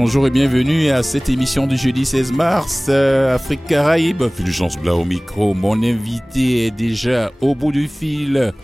Bonjour et bienvenue à cette émission du jeudi 16 mars, euh, Afrique Caraïbe, Fulgence Blanc au micro. Mon invité est déjà au bout du fil.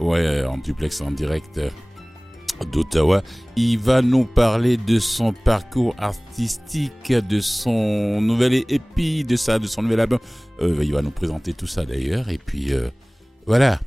Ouais, en duplex en direct d'Ottawa. Il va nous parler de son parcours artistique, de son nouvel épi, de ça, de son nouvel album. Euh, il va nous présenter tout ça d'ailleurs. Et puis euh, voilà.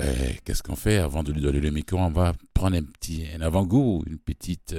Euh, qu'est-ce qu'on fait? Avant de lui donner le micro On va prendre un petit un avant-goût, une petite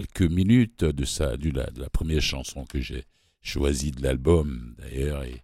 quelques minutes de ça, de la, première chanson que j'ai choisie de l'album d'ailleurs. Et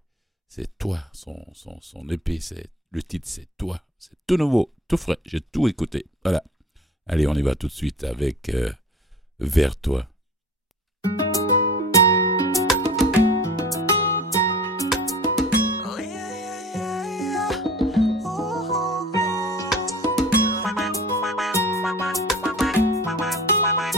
c'est toi, son, son, son EP, c'est le titre, c'est toi. C'est tout nouveau, tout frais. J'ai tout écouté. Voilà. Allez, on y va tout de suite avec euh, Vers toi.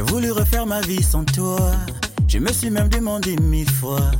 J'ai voulu refaire ma vie sans toi. Je me suis même demandé mille fois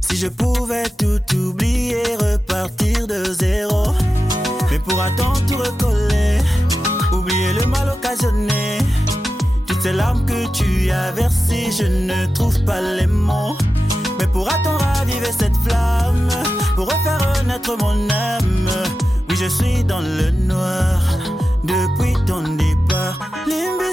si je pouvais tout oublier, repartir de zéro. Mais pour attendre tout recoller, oublier le mal occasionné. Toutes ces larmes que tu as versées, je ne trouve pas les mots. Mais pour attendre raviver cette flamme, pour refaire renaître mon âme. Oui, je suis dans le noir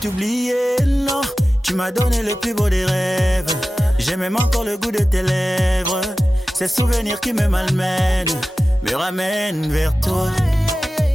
t'oublier, non. Tu m'as donné le plus beau des rêves. J'ai même encore le goût de tes lèvres. Ces souvenirs qui me malmènent me ramènent vers toi.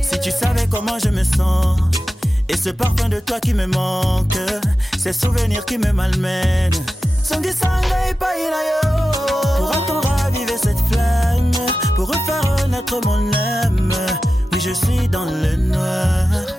Si tu savais comment je me sens. Et ce parfum de toi qui me manque. Ces souvenirs qui me malmènent. Pour entendre raviver cette flamme. Pour refaire renaître mon âme. Oui, je suis dans le noir.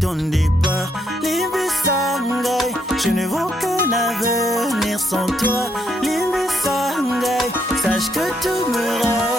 Ton départ. Limbi Sangay. Je ne vois qu'un avenir sans toi. Limbi Sangay. Sache que tout me ramène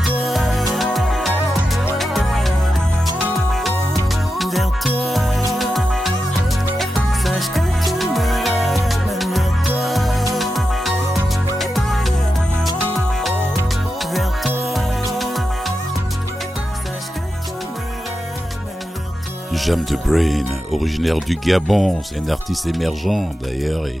originaire du Gabon, c'est un artiste émergent d'ailleurs et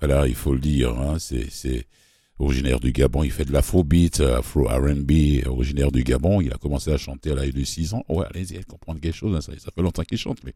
voilà, il faut le dire, hein, c'est originaire du Gabon, il fait de l'afrobeat, euh, afro R&B, originaire du Gabon, il a commencé à chanter à l'âge de 6 ans. Ouais, allez-y, comprendre quelque chose, hein, ça, fait longtemps qu'il chante, mais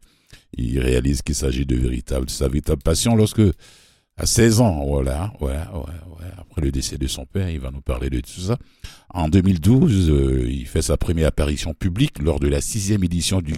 il réalise qu'il s'agit de véritable, de sa véritable passion lorsque à 16 ans, voilà, voilà, ouais, ouais, après le décès de son père, il va nous parler de tout ça. En 2012, euh, il fait sa première apparition publique lors de la sixième édition du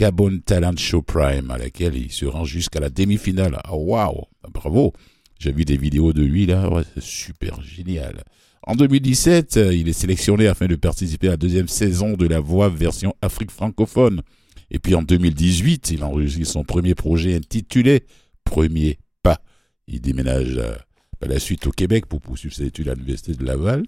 Gabon Talent Show Prime, à laquelle il se rend jusqu'à la demi-finale. Ah, Waouh, bravo. J'ai vu des vidéos de lui là, c'est super génial. En 2017, euh, il est sélectionné afin de participer à la deuxième saison de La Voix version Afrique francophone. Et puis en 2018, il enregistre son premier projet intitulé Premier pas. Il déménage euh, par la suite au Québec pour poursuivre ses études à l'Université de Laval.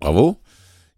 Bravo.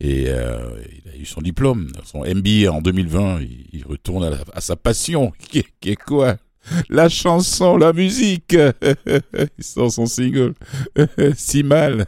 Et euh, il a eu son diplôme, son MBA en 2020. Il, il retourne à, sa passion, qui est, est quoi? La chanson, la musique. il sort son single Si mal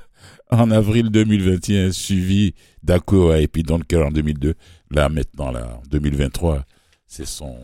en avril 2021, suivi d'Akoa et puis Don't Care en 2002. Là maintenant, là, en 2023, c'est son,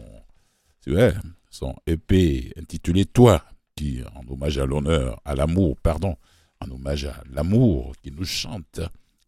vrai, son EP intitulé Toi, qui en hommage à l'honneur, à l'amour, pardon, en hommage à l'amour qui nous chante.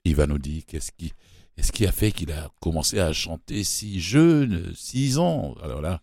Il va nous dire qu'est-ce qui, qu'est-ce qui a fait qu'il a commencé à chanter si jeune, six ans? Alors là,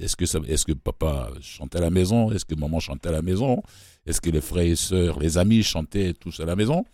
est-ce que ça, est-ce que papa chantait à la maison? Est-ce que maman chantait à la maison? Est-ce que les frères et sœurs, les amis chantaient tous à la maison?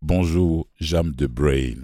Bonjour, Jam de Brain.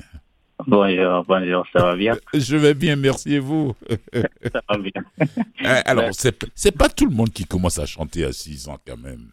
Bonjour, bonjour, ça va bien? Je vais bien, merci et vous? Ça va bien. Hein, Alors, c'est c'est pas tout le monde qui commence à chanter à 6 ans quand même.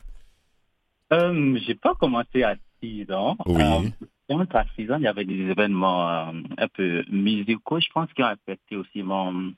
Euh, j'ai pas commencé à 6 ans. Oui. Euh, à 6 ans, il y avait des événements euh, un peu musicaux, je pense, qui ont affecté aussi mon,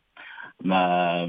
ma,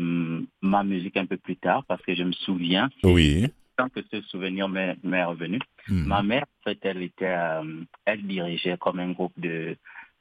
ma musique un peu plus tard, parce que je me souviens, Oui. tant que ce souvenir m'est revenu, Mhm. ma mère, en fait, elle était, euh, elle dirigeait comme un groupe de,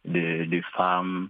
de, de femmes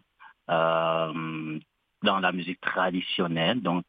euh, dans la musique traditionnelle. Donc,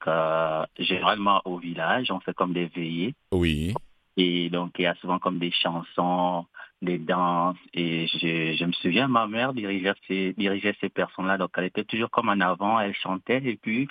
généralement au village, on fait comme des veillées. Oui. Et donc, il y a souvent comme des chansons, des danses. Et je, je me souviens, ma mère dirigeait ces, dirigeait ces personnes-là. Donc, elle était toujours comme en avant, elle chantait. Et puis,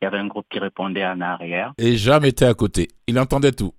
il y avait un groupe qui répondait en arrière. Et Jam était à côté. Il entendait tout.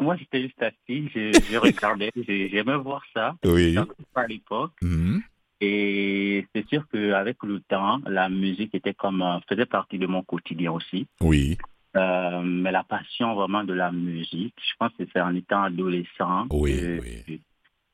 Moi, j'étais juste assis, je, je regardais, j'ai- j'aimais voir ça Oui. à l'époque. Mhm. Et c'est sûr qu'avec le temps, la musique était comme euh, faisait partie de mon quotidien aussi. Oui. Euh, mais la passion vraiment de la musique, je pense que c'est en étant adolescent. Oui, que- oui.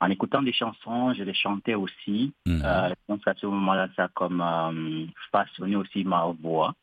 En écoutant des chansons, je les chantais aussi. Mhm. Euh, je pense qu'à ce moment-là, ça a comme euh, façonné aussi ma voix.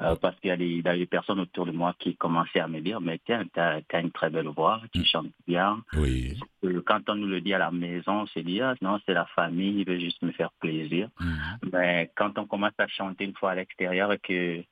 Euh, parce qu'il y, a des- il y a des personnes autour de moi qui commençaient à me dire, mais tiens, tu as, une très belle voix, tu Mm. chantes bien. Oui. Euh, Quand on nous le dit à la maison, on se dit, ah, non, c'est la famille, il veut juste me faire plaisir. Mhm. Mais quand on commence à chanter une fois à l'extérieur et que...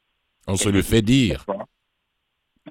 On se le fait dire.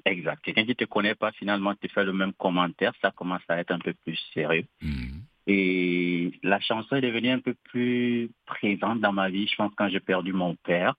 Exact. Quelqu'un qui ne te connaît pas, finalement, te fait le même commentaire, ça commence à être un peu plus sérieux. Mhm. Et la chanson est devenue un peu plus présente dans ma vie, je pense, quand j'ai perdu mon père.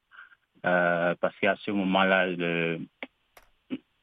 Euh, parce qu'à ce moment-là, le,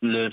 le,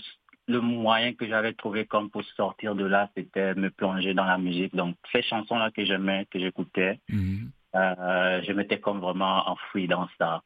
le moyen que j'avais trouvé comme pour sortir de là, c'était me plonger dans la musique. Donc, ces chansons-là que j'aimais, que j'écoutais, Mhm. euh, je m'étais comme vraiment enfoui dans ça.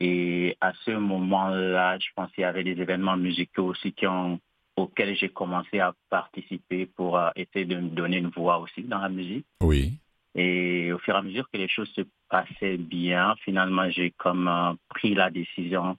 Et à ce moment-là, je pense qu'il y avait des événements musicaux aussi qui ont, auxquels j'ai commencé à participer pour euh, essayer de me donner une voix aussi dans la musique. Oui. Et au fur et à mesure que les choses se passaient bien, finalement, j'ai comme euh, pris la décision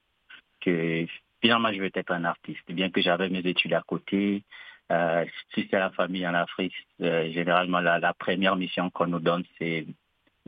que finalement, je vais être un artiste. Bien que j'avais mes études à côté, euh, si c'est la famille en Afrique, généralement, la, la première mission qu'on nous donne, c'est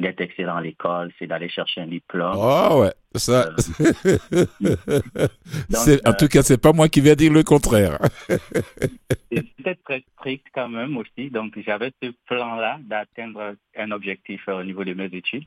d'être excellent à l'école, c'est d'aller chercher un diplôme. Oh ouais, ça. Euh, en euh, tout cas, c'est pas moi qui vais dire le contraire. C'était très strict quand même aussi. Donc, j'avais ce plan-là d'atteindre un objectif euh, au niveau de mes études.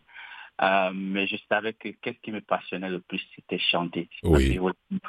Euh, mais je savais que qu'est-ce qui me passionnait le plus, c'était chanter. Oui.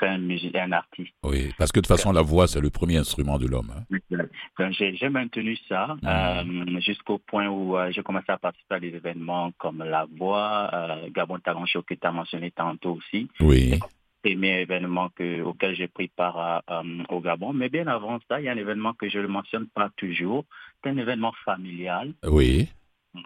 Un, musicien, un artiste. Oui, parce que de toute façon, la voix, c'est le premier instrument de l'homme. hein. Donc, j'ai maintenu ça euh, jusqu'au point où euh, j'ai commencé à participer à des événements comme La Voix, Gabon Talent Show que tu as mentionné tantôt aussi. Oui. premier événement que, auquel j'ai pris part au Gabon. Mais bien avant ça, il y a un événement que je ne mentionne pas toujours. C'est un événement familial. Oui.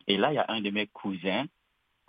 Et là, il y a un de mes cousins,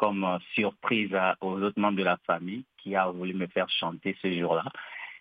comme euh, surprise à- aux autres membres de la famille, qui a voulu me faire chanter ce jour-là.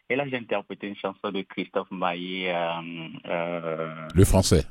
Et là, j'ai interprété une chanson de Christophe Maillet. euh, euh, Le français.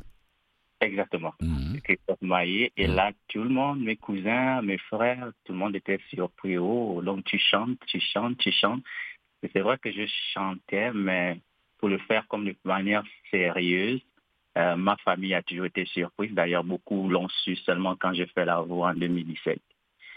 exactement. Mhm. Christophe Maillet. Et Mm. là, tout le monde, mes cousins, mes frères, tout le monde était surpris. Oh, donc tu chantes, tu chantes, tu chantes. Et c'est vrai que je chantais, mais pour le faire comme de manière sérieuse, euh, ma famille a toujours été surprise. D'ailleurs, beaucoup l'ont su seulement quand j'ai fait la voix en 2017.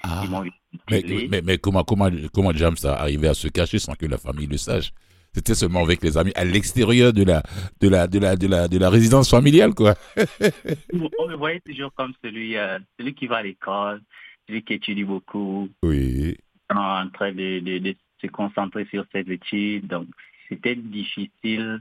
Ah. Ils m'ont Mais, télé. mais, mais comment, comment, comment James a arrivé à se cacher sans que la famille le sache? C'était seulement avec les amis à l'extérieur de la, de, la, de, la, de, la, de la résidence familiale, quoi. On me voyait toujours comme celui, euh, celui qui va à l'école, celui qui étudie beaucoup, Oui. en train de, de- de se concentrer sur ses études. Donc, c'était difficile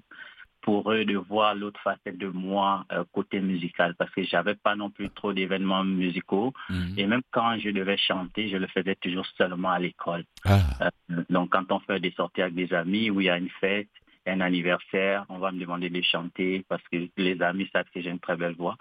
pour eux de voir l'autre facette de moi euh, côté musical parce que j'avais pas non plus trop d'événements musicaux. Mhm. Et même quand je devais chanter, je le faisais toujours seulement à l'école. Ah. Euh, donc, quand on fait des sorties avec des amis où il y a une fête, un anniversaire, on va me demander de chanter parce que les amis savent que j'ai une très belle voix.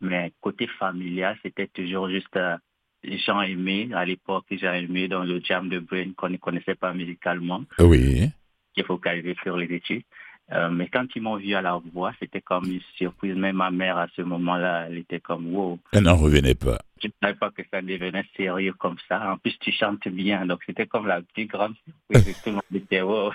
Mais côté familial, c'était toujours juste euh, les gens aimés. À l'époque, j'ai aimé dans le jam de Brain qu'on ne connaissait pas musicalement, Oui. qui est focalisé sur les études. Euh, mais quand ils m'ont vu à la voix, c'était comme une surprise. Même ma mère, à ce moment-là, elle était comme, wow, Elle n'en revenait pas. je ne savais pas que ça devenait sérieux comme ça. En plus, tu chantes bien. Donc, c'était comme la plus grande surprise. Tout le monde était, wow.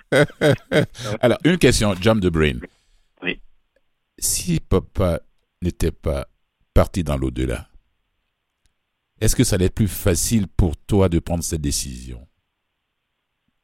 Alors, une question, Jam de Brain. Oui. Si papa n'était pas parti dans l'au-delà. Est-ce que ça allait être plus facile pour toi de prendre cette décision?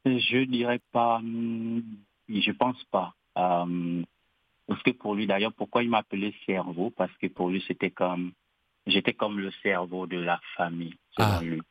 Je dirais pas, hum, je pense pas. Euh, parce que pour lui, d'ailleurs, pourquoi il m'appelait cerveau? Parce que pour lui, c'était comme, j'étais comme le cerveau de la famille, selon Ah. lui.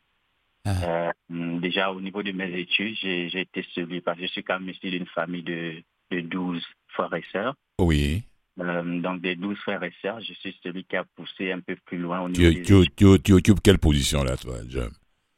Ah. Euh, hum, déjà, au niveau de mes études, été celui, parce que je suis quand même issu d'une famille de, de 12 frères et sœurs. Oui. Euh, donc, des 12 frères et sœurs, je suis celui qui a poussé un peu plus loin au niveau Tu, des tu, tu, tu occupes quelle position là, toi, Jam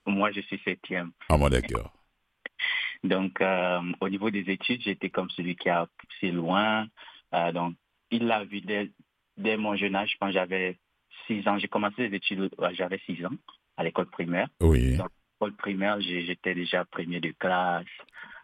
Moi, je suis septième. Ah, bon, d'accord. Donc, euh, au niveau des études, j'étais comme celui qui a poussé loin. Euh, donc, il l'a vu dès, dès mon jeune âge, quand j'avais 6 ans. J'ai commencé les études, euh, j'avais 6 ans, à l'école primaire. Oui. Donc, l'école primaire, j'étais déjà premier de classe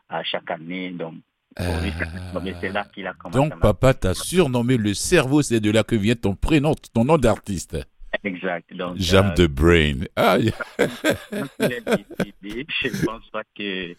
à chaque année. Donc, c'est là qu'il a commencé Euh, Donc, papa t'a surnommé le cerveau, c'est de là que vient ton prénom, ton nom d'artiste. Exact. Donc, Jam euh, de Brain. Ah, y- quand il a décidé, je pense pas que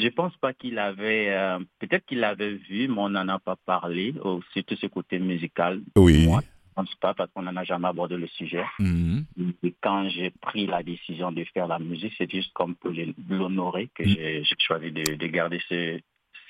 je pense pas qu'il avait euh, peut-être qu'il l'avait vu, mais on n'en a pas parlé, au- surtout ce côté musical. oui. Moi, je pense pas parce qu'on n'en a jamais abordé le sujet. Mhm. Et quand j'ai pris la décision de faire la musique, c'est juste comme pour l'honorer que Mm. j'ai j'ai choisi de, de garder ce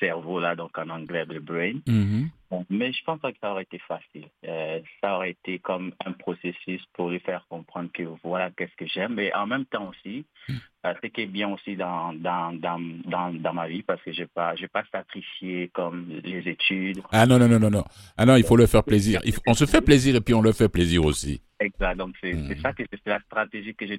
cerveau-là, donc en anglais, le brain. Mhm. Bon, Mais je pense que ça aurait été facile. Euh, ça aurait été comme un processus pour lui faire comprendre que voilà qu'est-ce que j'aime. Mais en même temps aussi, euh, ce qui est bien aussi dans, dans, dans, dans, dans ma vie, parce que je n'ai pas, j'ai pas sacrifié comme les études. Ah non, non, non, non, non. Ah non, il faut leur faire plaisir. Faut- on se fait plaisir et puis on leur fait plaisir aussi. Exact. Donc c'est Mm. ça que c'est la stratégie que j'ai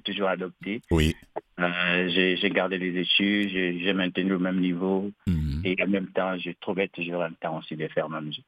toujours adoptée. Oui. Euh, j'ai gardé les études, j'ai maintenu le même niveau Mhm. et en même temps, je trouvais toujours un temps aussi de faire ma musique.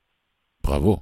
Bravo.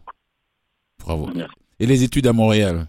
Bravo. Merci. Et les études à Montréal?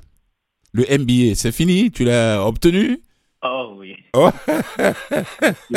Le MBA, c'est fini? Tu l'as obtenu? Oh oui.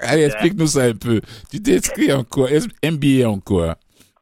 Allez, explique-nous ça un peu. Tu t'es inscrit en quoi? MBA en quoi?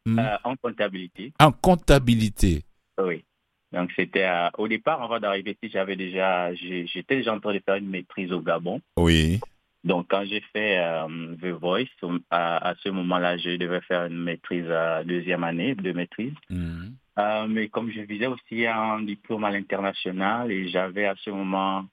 Hmm. Euh, en comptabilité. En comptabilité. Oui. Donc c'était euh, au départ avant d'arriver ici, j'avais déjà j'étais déjà en train de faire une maîtrise au Gabon. Oui. Donc quand j'ai fait euh, The Voice, à, à ce moment-là, je devais faire une maîtrise à deuxième année de maîtrise. Mhm. Euh, mais comme je visais aussi un diplôme à l'international et j'avais à ce moment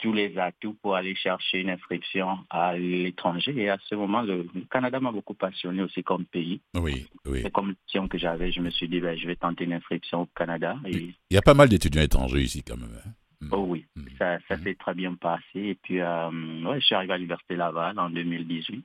tous les atouts pour aller chercher une inscription à l'étranger. Et à ce moment, le Canada m'a beaucoup passionné aussi comme pays. Oui, oui. Et comme option que j'avais, je me suis dit, ben, je vais tenter une inscription au Canada. Et Il y a pas mal d'étudiants étrangers ici quand même. hein. Mhm. Oh oui, Mhm. ça, ça Mhm. s'est très bien passé. Et puis, euh, ouais, je suis arrivé à l'Université Laval en 2018.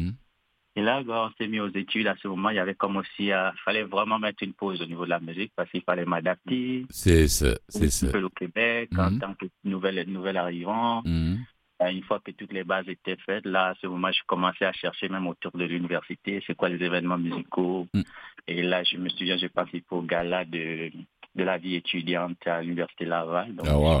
Mhm. Et là, quand on s'est mis aux études, à ce moment, il y avait comme aussi, il fallait vraiment mettre une pause au niveau de la musique parce qu'il fallait m'adapter. C'est ça, c'est ça. Au Québec, en Mhm. tant que nouvelle, nouvelle arrivant. Mhm. Euh, Une fois que toutes les bases étaient faites, là, à ce moment, je commençais à chercher même autour de l'université, c'est quoi les événements musicaux. Mm. Et là, je me souviens, j'ai participé au gala de, de la vie étudiante à l'Université Laval. Donc, Ah, wow.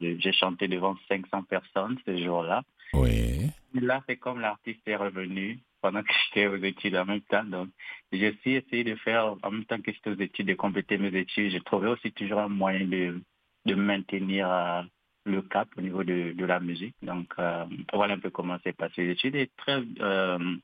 j'ai chanté devant 500 personnes ce jour-là. Oui. Là, c'est comme l'artiste est revenu pendant que j'étais aux études en même temps. Donc, j'ai aussi essayé de faire, en même temps que j'étais aux études, de compléter mes études. J'ai trouvé aussi toujours un moyen de, de maintenir euh, le cap au niveau de, de la musique. Donc, euh, voilà un peu comment c'est passé les études. Et très, euh,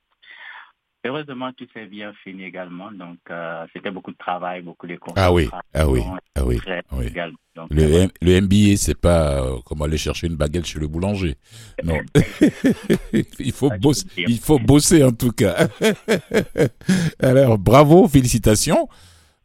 heureusement, tout s'est bien fini également. Donc, euh, c'était beaucoup de travail, beaucoup de Ah oui, ah oui, ah oui. très oui. également. Donc, Le, euh, M- le MBA, c'est pas euh, comme aller chercher une baguette chez le boulanger. Non. il faut Ah, bosser, il faut bosser en tout cas. Alors, bravo, félicitations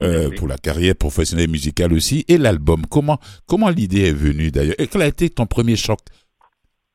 euh, pour la carrière professionnelle musicale aussi et l'album. Comment, comment l'idée est venue d'ailleurs? Et quel a été ton premier choc?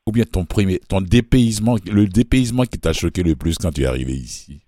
Ou bien ton premier, ton dépaysement, le dépaysement qui t'a choqué le plus quand tu es arrivé ici?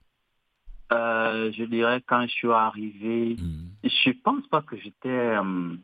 Euh, je dirais quand je suis arrivé, Hmm. Je pense pas que j'étais euh,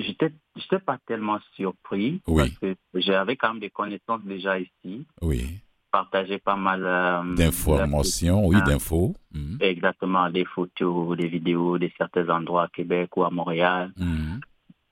j'étais j'étais pas tellement surpris Oui. parce que j'avais quand même des connaissances déjà ici, Oui, partagé pas mal euh, d'informations, oui, Ah. d'infos. Hmm. exactement des photos, des vidéos de certains endroits à Québec ou à Montréal. Hmm.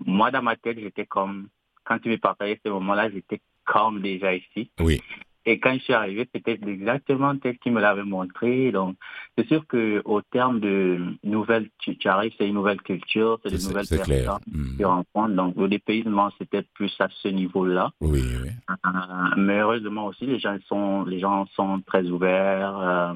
Moi dans ma tête, j'étais comme quand tu me partageais ce moment-là, j'étais comme déjà ici. Oui, Et quand je suis arrivé, c'était exactement tel qu'il me l'avait montré. Donc, c'est sûr que au terme de nouvelles, tu, tu arrives, c'est une nouvelle culture, c'est de c'est nouvelles c'est clair. personnes. Hmm. tu rencontres. Donc, le dépaysement, c'était plus à ce niveau-là. Oui, oui. Euh, mais heureusement aussi, les gens sont, les gens sont très ouverts. euh,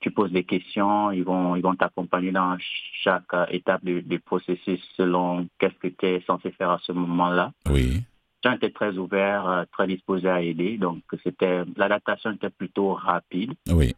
tu poses poses des questions, ils vont ils vont t'accompagner dans chaque euh, étape du, du processus selon qu'est-ce que tu es censé faire à ce moment-là. Oui. Gens étaient très ouverts, euh, très disposés à aider, donc c'était l'adaptation était plutôt rapide. Oui.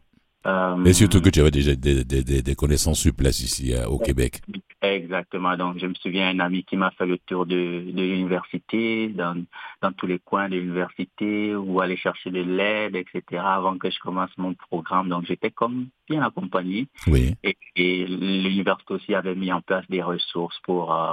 Euh, Et surtout que tu avais déjà des, des, des, des connaissances sur place ici euh, au Québec. Exactement. Donc, je me souviens un ami qui m'a fait le tour de, de l'université, dans, dans tous les coins de l'université, où aller chercher de l'aide, etc., avant que je commence mon programme. Donc, j'étais comme bien accompagné. Oui. Et, et l'université aussi avait mis en place des ressources pour, euh,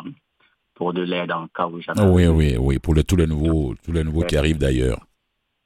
pour de l'aide en cas où Ah oui, oui, oui, pour le, tous les nouveaux, tous les nouveaux qui arrivent d'ailleurs.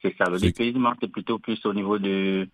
C'est ça. Le dépaysement, c'est plutôt plus au niveau de,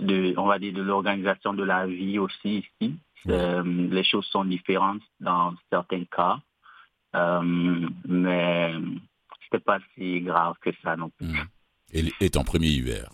de, on va dire, de l'organisation de la vie aussi ici. Euh, les choses sont différentes dans certains cas, euh, mais c'était pas si grave que ça non plus. Mm. Et, et ton premier hiver?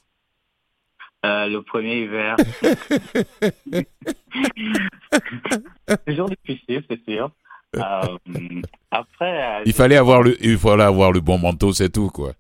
Euh, le premier hiver, toujours difficile, c'est sûr. Euh, après, euh, Il fallait avoir le, il fallait avoir le bon manteau, c'est tout, quoi.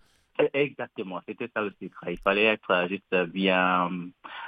Exactement, c'était ça le secret. Il fallait être euh, juste bien,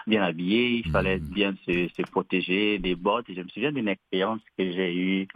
bien habillé, il fallait Mhm. bien se, se protéger des bottes. Je me souviens d'une expérience que j'ai eue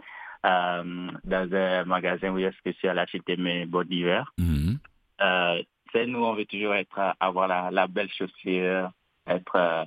euh, dans un magasin où est-ce que je suis allé acheter mes bottes d'hiver. Euh, c'est nous, on veut toujours être, euh, avoir la, la belle chaussure, être, euh,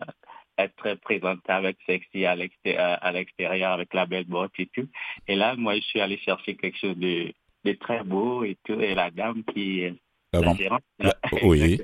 être très présentable, être sexy à l'exté- à l'extérieur avec la belle botte et tout. Et là, moi, je suis allé chercher quelque chose de, de très beau et tout. Et la dame qui, la la- oui.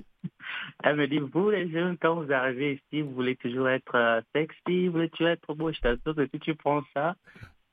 elle me dit, vous les jeunes, quand vous arrivez ici, vous voulez toujours être euh, sexy, vous voulez toujours être beau. Je t'assure que si tu prends ça,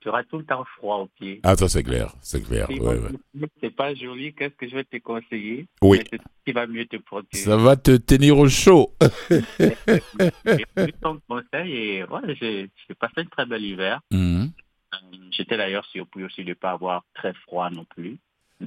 auras tout le temps froid aux pieds. Ah, ça c'est clair, c'est clair. Si ouais, ouais. C'est pas joli, qu'est-ce que je vais te conseiller? Oui. C'est ce qui va mieux te protéger. Ça va te tenir au chaud. J'ai pris ton conseil et ouais, j'ai passé un très bel hiver. Mhm. Euh, J'étais d'ailleurs surpris aussi de ne pas avoir très froid non plus.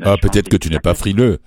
Ah, peut-être que tu n'es pas frileux.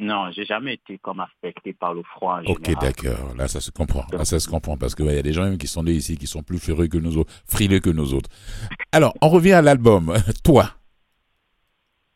Non, j'ai jamais été comme affecté par le froid en Ok, d'accord. Là, ça se comprend. Là, ça se comprend parce qu'il y a des gens même qui sont nés ici qui sont plus frileux que nous autres, frileux que nous autres. Alors, on revient à l'album. Toi,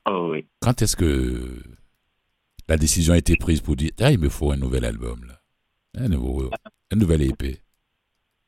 Oh oui. quand est-ce que la décision a été prise pour dire ah il me faut un nouvel album là, un nouveau, un nouvel EP.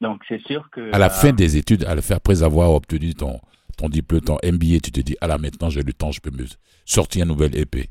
Donc c'est sûr que À la euh, fin des études, à la fin après avoir obtenu ton ton diplôme, ton MBA, tu te dis ah là maintenant j'ai le temps, je peux me sortir un nouvel EP.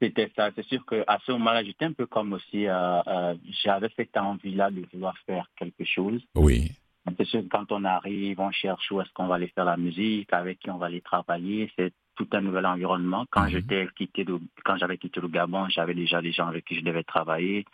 C'était ça. C'est sûr qu'à ce moment-là, j'étais un peu comme aussi, euh, euh, j'avais cette envie-là de vouloir faire quelque chose. Oui, C'est sûr que quand on arrive, on cherche où est-ce qu'on va aller faire la musique, avec qui on va aller travailler. C'est tout un nouvel environnement. Quand Mhm. j'étais quitté, le- quand j'avais quitté le Gabon, j'avais déjà des gens avec qui je devais travailler.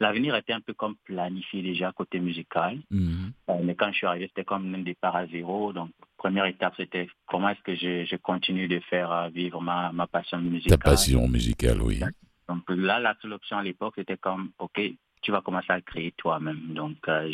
L'avenir était un peu comme planifié déjà côté musical. Mhm. Euh, Mais quand je suis arrivé, c'était comme un départ à zéro. Donc, première étape, c'était comment est-ce que je, je continue de faire euh, vivre ma, ma passion ta musicale. passion musicale, oui. Donc là, la seule option à l'époque, c'était comme, OK, tu vas commencer à créer toi-même. Donc, euh,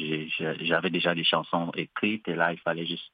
j'avais déjà des chansons écrites et là, il fallait juste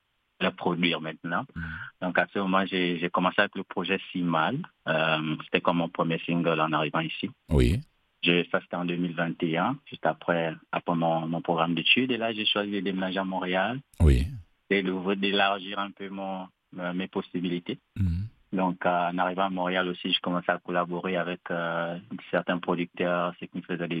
les produire maintenant. Mhm. Donc, à ce moment, j'ai commencé avec le projet Simal. Euh, c'était comme mon premier single en arrivant ici. Oui, Ça, c'était en 2021, juste après, après mon, mon programme d'études. Et là, j'ai choisi de déménager à Montréal oui. et d'élargir un peu mon, euh, mes possibilités. Mhm. Donc, euh, en arrivant à Montréal aussi, je commençais à collaborer avec euh, certains producteurs, ceux qui me faisaient des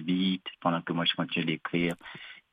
beats, pendant que moi, je continuais d'écrire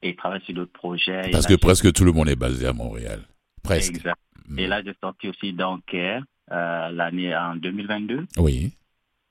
et travailler sur d'autres projets. Et Parce que presque tout le monde est basé à Montréal. Presque. Exact. Mhm. Et là, j'ai sorti aussi Dunker euh, l'année en 2022. Oui,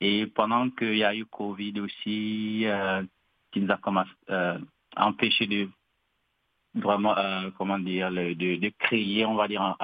Et pendant qu'il y a eu Covid aussi, euh, qui nous a commencé, euh, empêché de vraiment, euh, comment dire, de, créer, on va dire,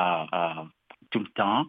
tout le temps.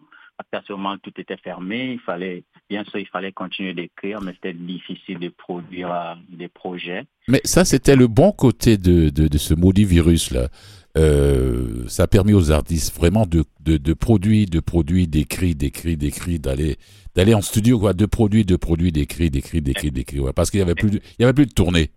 À ce moment, tout était fermé. Il fallait, bien sûr, il fallait continuer d'écrire, mais c'était difficile de produire des projets. Mais ça, c'était le bon côté de ce maudit virus-là. Euh, ça a permis aux artistes vraiment de, de, de produire, de produire, d'écrire, d'écrire, d'écrire, d'aller d'aller en studio, quoi, de produire, de produire, d'écrire, d'écrire, d'écrire, d'écrire. ouais. parce qu'il y avait plus, de, il y avait plus de tournée.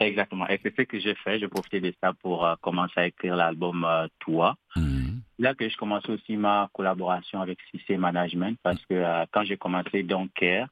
Exactement. Et c'est ce que j'ai fait. J'ai profité de ça pour euh, commencer à écrire l'album euh, Toi. Mhm. là que je commence aussi ma collaboration avec CC Management parce que euh, quand j'ai commencé Donker,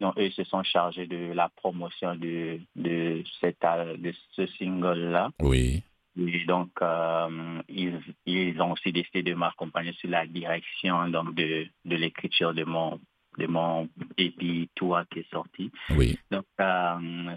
donc eux se sont chargés de la promotion de, de, cette, de ce single-là. Oui, Et donc, euh, ils, ils ont aussi décidé de m'accompagner sur la direction donc de, de l'écriture de mon, de mon EP Toi qui est sorti. oui. Donc, euh,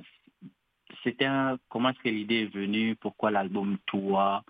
c'était comment est-ce que l'idée est venue, pourquoi l'album Toi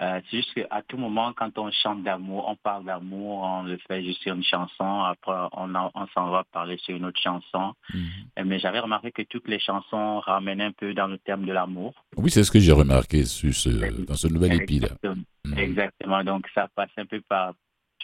euh, c'est juste qu'à tout moment, quand on chante d'amour, on parle d'amour, on le fait juste sur une chanson, après on, on s'en va parler sur une autre chanson. Mhm. Mais j'avais remarqué que toutes les chansons ramenaient un peu dans le terme de l'amour. Oui, c'est ce que j'ai remarqué sur ce, dans ce nouvel épisode. Mhm. Exactement. Donc ça passe un peu par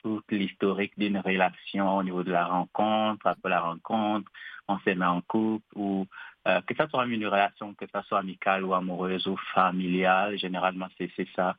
tout l'historique d'une relation au niveau de la rencontre, après la rencontre, on s'est mis en couple ou euh, que ça soit une relation, que ça soit amicale ou amoureuse ou familiale, généralement c'est ça.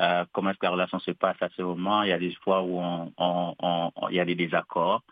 Euh, comment est-ce que la relation se passe à ce moment? Il y a des fois où on, on, il y a des désaccords,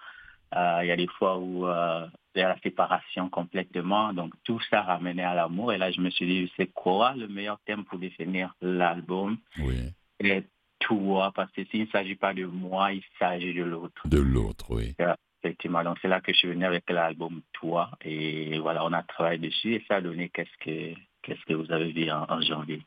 euh, il y a des fois où il y a la séparation complètement. Donc tout ça ramenait à l'amour. Et là je me suis dit c'est quoi le meilleur thème pour définir l'album? Oui. Et toi, parce que s'il ne s'agit pas de moi, il s'agit de l'autre. De l'autre, oui. Effectivement. Donc, c'est là que je suis venu avec l'album Toi. Et voilà, on a travaillé dessus et ça a donné qu'est-ce que, qu'est-ce que vous avez vu en, janvier.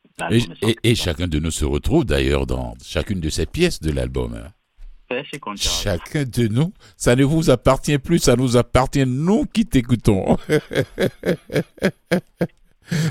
Et, chacun de nous se retrouve d'ailleurs dans chacune de ces pièces de l'album. Hein. Chacun de nous, ça ne vous appartient plus, ça nous appartient nous qui t'écoutons.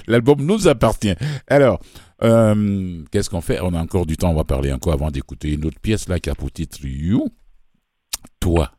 L'album nous appartient. Alors, euh, qu'est-ce qu'on fait? On a encore du temps, on va parler encore avant d'écouter une autre pièce là qui a pour titre You. Toi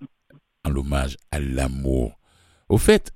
en l'hommage à l'amour. Au fait,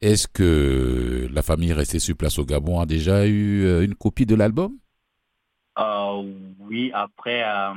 est-ce que la famille restée sur place au Gabon a déjà eu euh, une copie de l'album? Euh, oui, après, euh,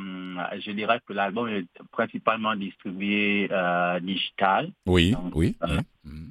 je dirais que l'album est principalement distribué digital. Oui, oui.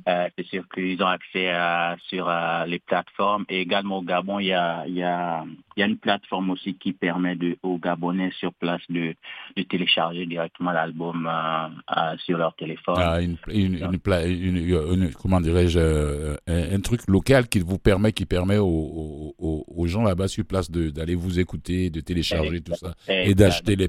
Euh, c'est sûr qu'ils ont accès à, sur euh, les plateformes. Et également au Gabon, il y a, il y a, il y a une plateforme aussi qui permet de, aux Gabonais sur place de, de télécharger directement l'album euh, sur leur téléphone. Ah, une, une, une, comment dirais-je, un, truc local qui vous permet, qui permet aux, aux, aux gens là-bas sur place d'aller vous écouter, de télécharger tout ça et d'acheter les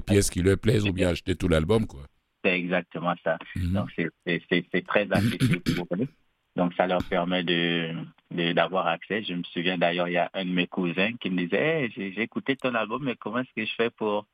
pièces qui leur plaisent ou bien acheter tout l'album, quoi. C'est exactement ça. Mhm. Donc, c'est très accessible pour eux. Donc, ça leur permet de d'avoir accès. Je me souviens d'ailleurs, il y a un de mes cousins qui me disait j'ai écouté ton album, mais comment est-ce que je fais pour,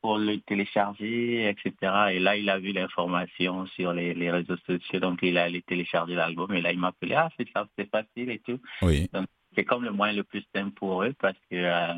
pour le télécharger, etc. Et là, il a vu l'information sur les, les, réseaux sociaux, donc il a allé télécharger l'album. Et là, il m'a appelé ah, c'est ça, c'est facile et tout. Oui. Donc, c'est comme le moyen le plus simple pour eux parce que euh,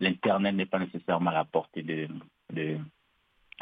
l'Internet n'est pas nécessairement à la portée de, de,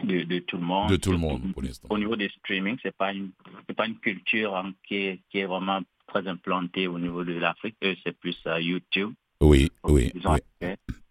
de, tout le monde. De tout le monde, pour l'instant. Au niveau des streaming, c'est pas une, pas une culture hein, qui, est, qui est vraiment très implantée au niveau de l'Afrique. C'est plus euh, YouTube. Oui, oui,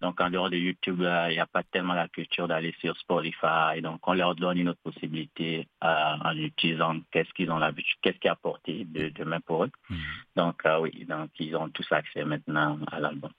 Donc, en dehors de YouTube, euh, il n'y a pas tellement la culture d'aller sur Spotify. Donc, on leur donne une autre possibilité euh, en utilisant qu'est-ce qu'ils ont l'habitude, qu'est-ce qui est apporté de, demain pour eux. Hmm. Donc, oui, donc, ils ont tous accès maintenant à l'album.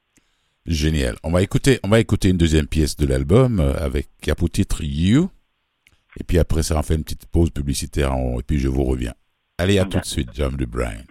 Génial. On va écouter, on va écouter une deuxième pièce de l'album avec qui a pour titre You. Et puis après ça, on fait une petite pause publicitaire et puis je vous reviens. Allez, à tout de suite, John de Brian.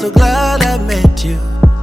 So glad I met you.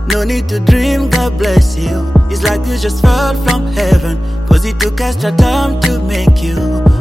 No need to dream, God bless you. It's like you just fell from heaven. Cause it took extra time to make you.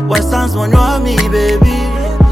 What sounds you want me, baby?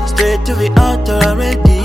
Straight to the altar already.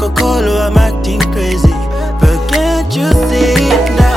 Kokolo, I'm acting crazy. But can't you see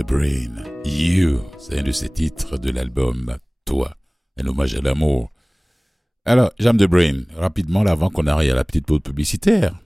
the Brain. You, c'est un de ses titres de l'album Toi, un hommage à l'amour. Alors, Jam the Brain, rapidement, avant qu'on arrive à la petite pause publicitaire,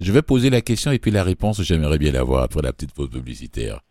je vais poser la question et puis la réponse, j'aimerais bien l'avoir après la petite pause publicitaire.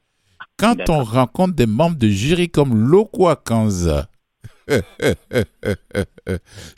Quand on rencontre des membres de jury comme Lokwa Kanza,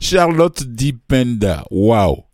Charlotte Dipenda, wow,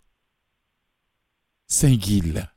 Saint-Gilles,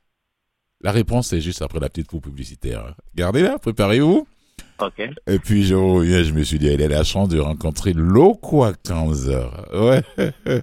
la réponse est juste après la petite pause publicitaire. Gardez-la, préparez-vous. Et puis je reviens, je me suis dit, elle a la chance de rencontrer Lokwa Kanza. Ouais.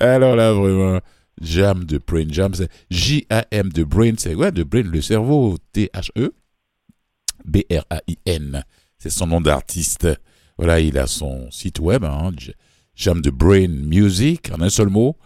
Alors là, vraiment, Jam de Brain. Jam, c'est J-A-M de Brain, c'est quoi de Brain, le cerveau, T-H-E. B-R-A-I-N. C'est son nom d'artiste. Voilà, il a son site web, hein, Jam de Brain Music, en un seul mot,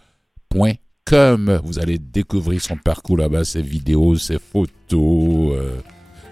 point com. Vous allez découvrir son parcours là-bas, ses vidéos, ses photos. Euh,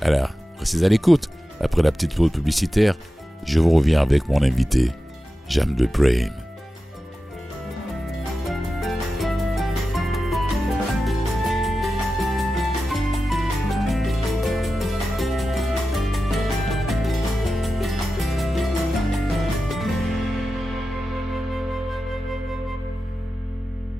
voilà, restez à l'écoute. Après la petite pause publicitaire, je vous reviens avec mon invité, Jam de.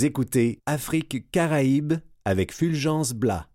Vous écoutez Afrique Caraïbes avec Fulgence Blas.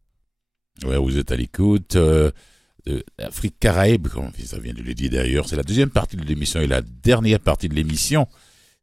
Ouais, vous êtes à l'écoute. Euh, Afrique Caraïbes, comme ça vient de le dire d'ailleurs, c'est la deuxième partie de l'émission et la dernière partie de l'émission.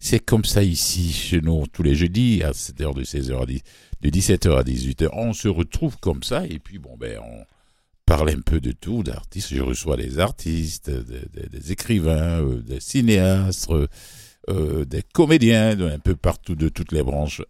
C'est comme ça ici, chez nous, tous les jeudis, à 7h de 16h à 10, de 17h à 18h. On se retrouve comme ça et puis, bon, ben, on parle un peu de tout, d'artistes. Je reçois des artistes, des, des écrivains, euh, des cinéastes, euh, des comédiens un peu partout de toutes les branches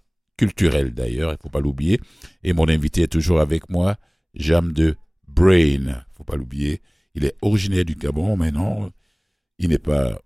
culturelles d'ailleurs, il faut pas l'oublier. Et mon invité est toujours avec moi, Jam de Brain, faut pas l'oublier. Il est originaire du Gabon, mais non, il n'est pas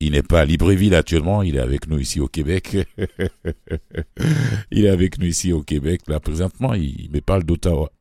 il n'est pas à Libreville actuellement, il est avec nous ici au Québec. il est avec nous ici au Québec. Là, présentement, il, me parle d'Ottawa.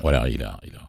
Voilà, il a, il a.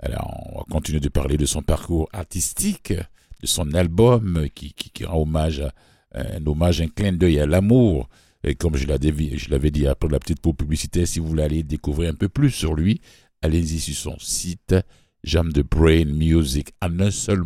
Alors, on va continuer de parler de son parcours artistique de son album qui, qui, rend hommage à, un hommage, un clin d'œil à l'amour. Et comme je l'avais dit après la petite pause publicitaire, si vous voulez aller découvrir un peu plus sur lui, allez-y sur son site Jam de Brain Music en un seul.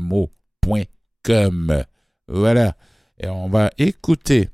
Voilà. Et on va écouter,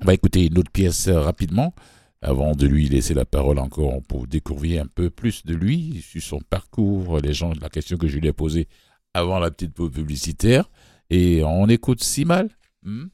on va écouter une autre pièce rapidement avant de lui laisser la parole encore pour découvrir un peu plus de lui, sur son parcours, les gens, la question que je lui ai posée avant la petite pause publicitaire. Et on écoute Simal. Hmm?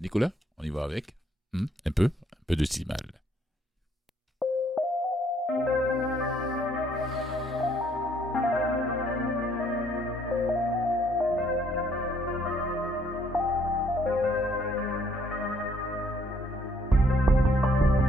Nicolas, on y va avec hmm? Un peu Un peu de Simal.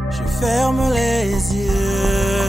Je ferme les yeux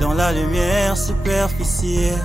dans la lumière superficielle,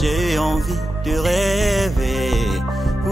j'ai envie de rêver.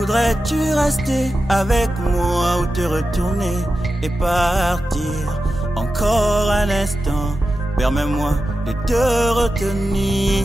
Voudrais-tu rester avec moi ou te retourner et partir encore un instant? Permets-moi de te retenir.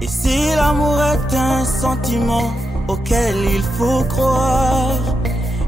Et si l'amour est un sentiment auquel il faut croire,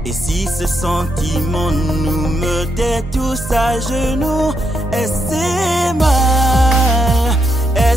et si ce sentiment nous mettait tous à genoux, et c'est mal, et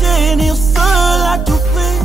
tenir seul à tout prix,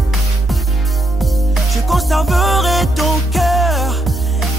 je conserverai ton cœur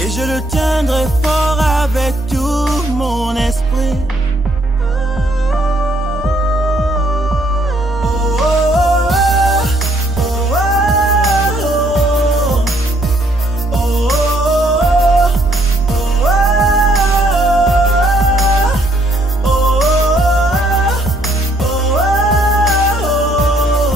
et je le tiendrai fort avec tout mon esprit.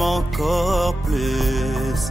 Encore plus.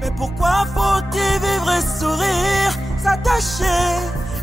Mais pourquoi faut-il vivre et sourire, s'attacher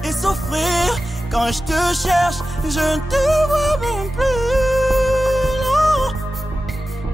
et souffrir Quand je te cherche, je ne te vois même plus.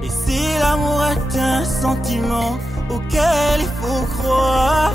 Et si l'amour est un sentiment auquel il faut croire,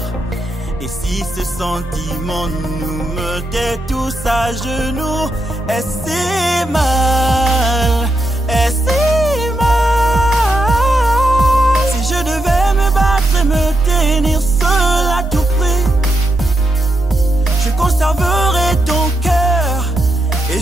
et si ce sentiment nous mettait tous à genoux, est-ce mal?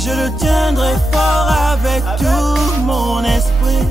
Je le tiendrai fort avec tout mon esprit.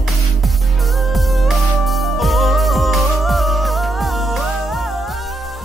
Oh, oh, oh,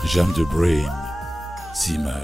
oh. De Brain, si mal.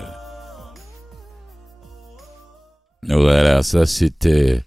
Voilà, ça c'était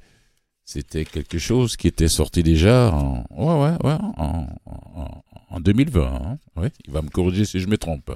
c'était quelque chose qui était sorti déjà en ouais ouais ouais en, en, en 2020. Hein. Ouais, il va me corriger si je me trompe.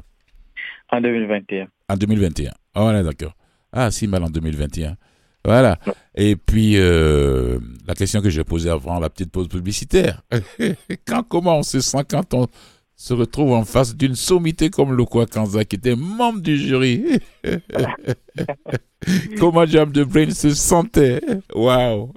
En 2021. En 2021. Ah voilà, d'accord. Ah, si mal en 2021. Voilà. Et puis, euh, la question que j'ai posée avant la petite pause publicitaire. quand, comment on se sent quand on se retrouve en face d'une sommité comme Lokwa Kanza, qui était membre du jury? Comment Jam de Brain se sentait? Waouh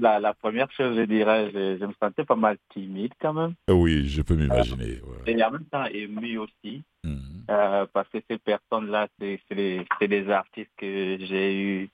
la, la première chose, je dirais, je, je, me sentais pas mal timide quand même. Oui, je peux m'imaginer. Ouais. Et en même temps ému aussi, mm -hmm. euh, parce que ces personnes-là, c'est des, des artistes que j'ai eu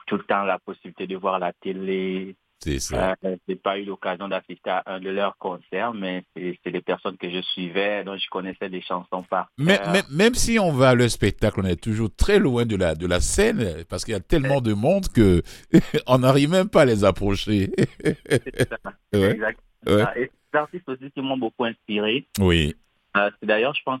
tout le temps la possibilité de voir la télé. C'est ça. Euh, j'ai pas eu l'occasion d'assister à un de leurs concerts, mais c'est des personnes que je suivais, dont je connaissais des chansons par mais, mais, Même si on va à le spectacle, on est toujours très loin de la, de la scène, parce qu'il y a tellement de monde que on n'arrive même pas à les approcher. c'est ça. Ouais. Exactement. Ouais. Et ces artistes aussi qui m'ont beaucoup inspiré. Oui. Euh, c'est d'ailleurs, je pense,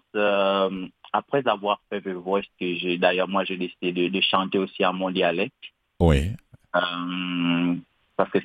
euh, après avoir fait The Voice, que j'ai d'ailleurs, moi, j'ai décidé de, de, chanter aussi à mon dialecte. Oui. Euh, parce que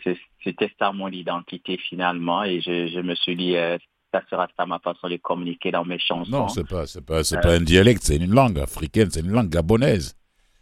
c'était ça mon identité finalement et je, je me suis dit euh, ça sera ça ma façon de communiquer dans mes chansons. Non, c'est pas c'est pas c'est euh, pas un dialecte, c'est une langue africaine, c'est une langue gabonaise.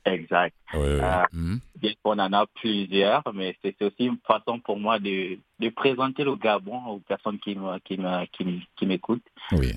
Exact. Oui, oui. Euh, mm. Bien qu'on en a plusieurs, mais c'est aussi une façon pour moi de, de présenter le Gabon aux personnes qui me, qui me, qui, qui m'écoutent. Oui.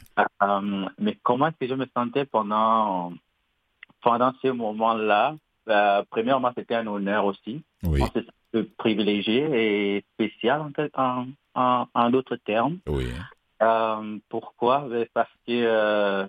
Mais comment est-ce que je me sentais pendant pendant ce moment-là? Euh, Premièrement, c'était un honneur aussi. Oui. On se privilégié et spécial en, en, en, en d'autres termes. Oui. Euh, pourquoi? Parce que euh,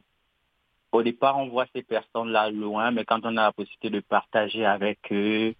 au départ, on voit ces personnes-là loin, mais quand on a la possibilité de partager avec eux,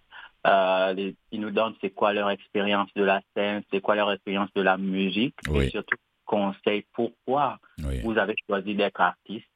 les, ils nous donnent c'est quoi leur expérience de la scène, c'est quoi leur expérience de la musique, Oui. et surtout conseils pourquoi vous avez choisi d'être artiste,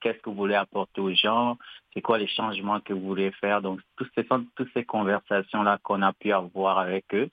qu'est-ce que vous voulez apporter aux gens, c'est quoi les changements que vous voulez faire. Donc, toutes ces, toutes ces conversations-là qu'on a pu avoir avec eux.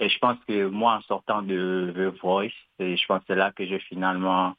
Et je pense que moi, en sortant de The Voice, je pense que c'est là que j'ai finalement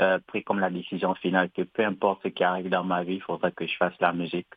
euh, pris comme la décision finale que peu importe ce qui arrive dans ma vie, il faudra que je fasse la musique.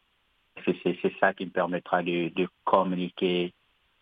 C'est ça qui me permettra de, communiquer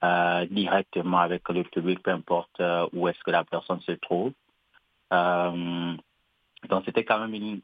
euh, directement avec le public, peu importe euh, où est-ce que la personne se trouve. Donc c'était quand même une,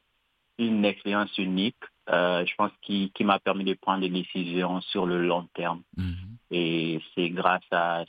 une expérience unique, euh, je pense, qui, qui m'a permis de prendre des décisions sur le long terme. Mm -hmm. Et c'est grâce à,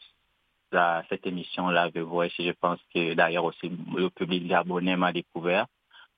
à cette émission-là, The Voice, je pense que d'ailleurs aussi le public gabonais m'a découvert,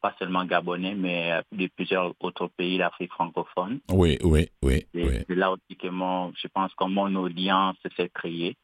pas seulement gabonais, mais de plusieurs autres pays d'Afrique francophone. Oui, oui, oui. C'est là aussi que mon, je pense que mon audience s'est créée.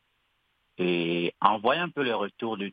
Et en voyant un peu les retours de,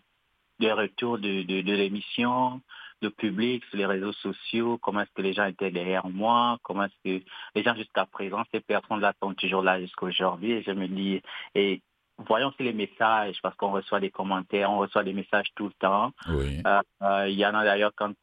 les retours de, de, de l'émission, le public sur les réseaux sociaux, comment est-ce que les gens étaient derrière moi, comment est-ce que les gens jusqu'à présent, ces personnes-là sont toujours là jusqu'à aujourd'hui. Et je me dis, et voyons aussi les messages, parce qu'on reçoit des commentaires, on reçoit des messages tout le temps. Oui. Euh, euh, il y en a d'ailleurs quand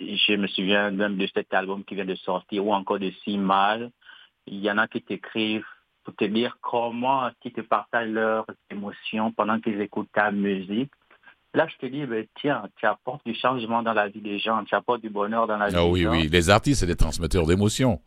je me souviens même de cet album qui vient de sortir, ou encore de Si Mal, il y en a qui t'écrivent pour te dire comment, qui te partagent leurs émotions pendant qu'ils écoutent ta musique. Là, je te dis, ben, tiens, tu apportes du changement dans la vie des gens, tu apportes du bonheur dans la vie Ah des oui, gens. oui. Les artistes, c'est des transmetteurs d'émotions.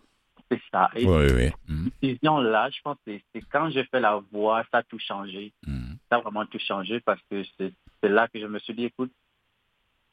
C'est ça. Et Oui, oui. Mm. cette vision-là, je pense que c'est- quand j'ai fait la voix, ça a tout changé. Mm. Ça a vraiment tout changé parce que c'est c'est là que je me suis dit, écoute,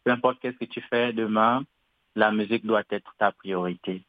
peu importe qu'est-ce que tu fais demain, la musique doit être ta priorité.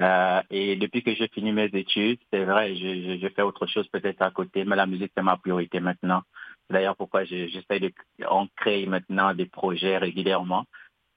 Euh, et depuis que j'ai fini mes études, c'est vrai, je, je, je fais autre chose peut-être à côté, mais la musique c'est ma priorité maintenant. C'est d'ailleurs pourquoi je- j'essaie de, on crée maintenant des projets régulièrement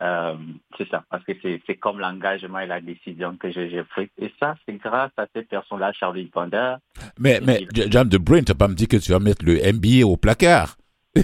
Euh, c'est ça, parce que c'est comme l'engagement et la décision que j'ai prise. Et ça, c'est grâce à cette personne-là, Charlie Ponder. Mais, mais Jam de Brain, tu pas me dire que tu vas mettre le MBA au placard.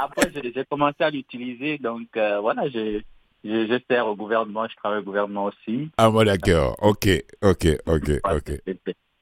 Après, j'ai commencé à l'utiliser, donc euh, voilà, je, je, sers au gouvernement, je travaille au gouvernement aussi. Ah, bon, d'accord, ok, ok, ok, ok.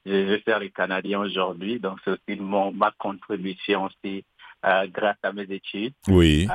Je, sers les Canadiens aujourd'hui, donc c'est aussi mon, ma contribution aussi euh, grâce à mes études. Oui.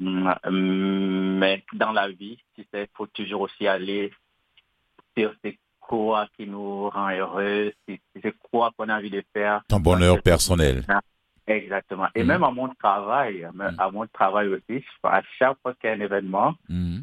Euh, mais dans la vie, il faut toujours aussi aller sur c'est quoi qui nous rend heureux, c'est quoi qu'on a envie de faire. Ton bonheur personnel. Exactement. Et mm. même à mon travail, mm. à mon travail aussi, à chaque fois qu'il y a un événement, mm.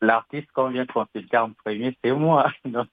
L'artiste qu'on vient consulter en premier, c'est moi. Donc,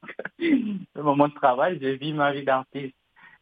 mon travail, je vis ma vie d'artiste.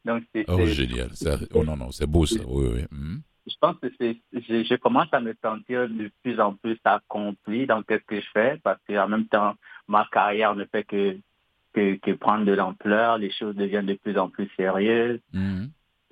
Donc, c'est, oh, génial. oh non, non, c'est beau ça. Oui, oui je pense que c'est, je, commence à me sentir de plus en plus accompli dans ce que je fais parce qu'en même temps, ma carrière ne fait que, que, prendre de l'ampleur, les choses deviennent de plus en plus sérieuses. Mm-hmm.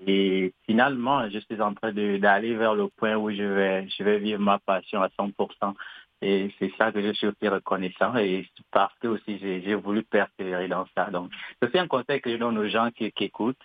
Et finalement, je suis en train d'aller vers le point où je vais, je vais vivre ma passion à 100%. Et c'est ça que je suis aussi reconnaissant et parce que aussi j'ai voulu persévérer dans ça. Donc, c'est un conseil que je donne aux gens qui, qui écoutent.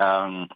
Euh,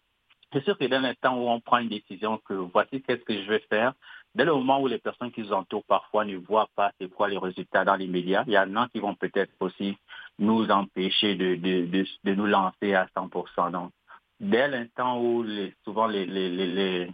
c'est sûr que dès l'instant où on prend une décision que voici qu'est-ce que je vais faire, dès le moment où les personnes qui nous entourent parfois ne voient pas c'est quoi les résultats dans les médias, il y en a qui vont peut-être aussi nous empêcher de, de, de, nous lancer à 100%. Donc, dès l'instant où les, souvent les, les, les,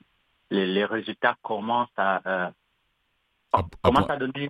les, résultats commencent à, à donner,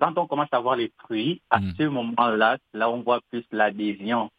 quand on commence à voir les fruits, à mm. ce moment-là, là on voit plus l'adhésion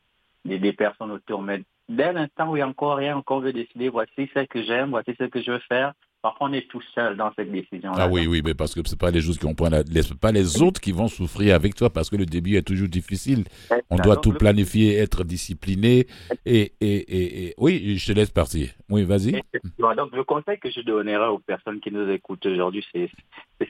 des, des personnes autour. Mais dès l'instant où il n'y a encore rien, encore veut décider, voici ce que j'aime, voici ce que je veux faire, Parfois, on est tout seul dans cette décision. Ah oui, oui, mais parce que ce pas les qui vont prendre, pas les autres qui vont souffrir avec toi, parce que le début est toujours difficile. On doit tout planifier, être discipliné, et, et, et, oui, je te laisse partir. Oui, vas-y. Donc, le conseil que je donnerai aux personnes qui nous écoutent aujourd'hui, c'est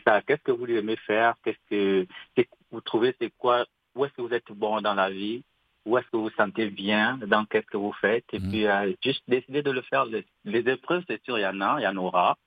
ça. Qu'est-ce que vous aimez faire? Qu'est-ce que vous trouvez C'est quoi? Où est-ce que vous êtes bon dans la vie? Où est-ce que vous vous sentez bien dans qu'est-ce que vous faites et mm. puis euh, juste décider de le faire. Les, épreuves, c'est sûr, il y en a, il y en aura.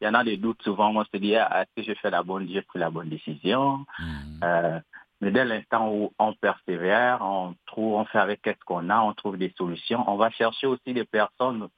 Il y en a des doutes souvent. On se dit, ah, est-ce que je fais la bonne, j'ai pris la bonne décision? Mm. Euh, mais dès l'instant où on persévère, on trouve, on fait avec qu'est-ce qu'on a, on trouve des solutions. On va chercher aussi des personnes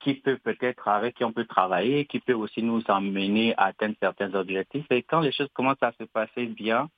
qui peuvent peut-être avec qui on peut travailler, qui peuvent aussi nous emmener à atteindre certains objectifs. Et quand les choses commencent à se passer bien,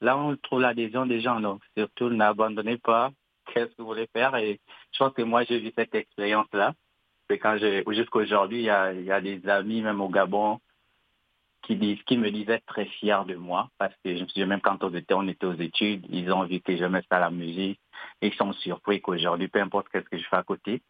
Là, on trouve l'adhésion des gens. Donc, surtout, n'abandonnez pas. Qu'est-ce que vous voulez faire? Et je pense que moi, j'ai vu cette expérience-là. C'est quand j'ai, jusqu'aujourd'hui, il y a, des amis, même au Gabon, qui disent, qui me disaient très fiers de moi. Parce que je me suis même quand on était, on était aux études, ils ont vu que je mets ça la musique. Ils sont surpris qu'aujourd'hui, peu importe ce que je fais à côté,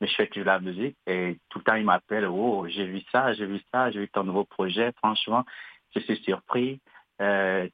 mais je fais toujours la musique. Et tout le temps, ils m'appellent, oh, j'ai vu ça, j'ai vu ça, j'ai vu ton nouveau projet. Franchement, je suis surpris. Euh,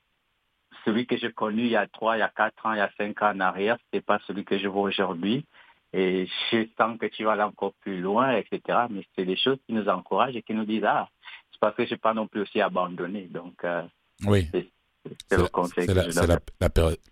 celui que j'ai connu il y a trois, il y a quatre ans, il y a cinq ans en arrière, ce n'est pas celui que je vois aujourd'hui. Et je sens que tu vas aller encore plus loin, etc. Mais c'est des choses qui nous encouragent et qui nous disent, ah, c'est parce que je n'ai pas non plus aussi abandonné. Donc, euh, oui. c'est le conseil que la, je donne.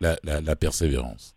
La, la, la, persévérance.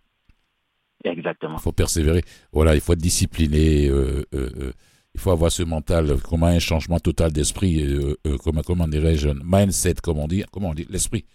Exactement. Il faut persévérer. Voilà, il faut être discipliné. Euh, euh, il faut avoir ce mental, comment un changement total d'esprit, comment, comment dirais-je, mindset, comme on dit, comment on dit, l'esprit.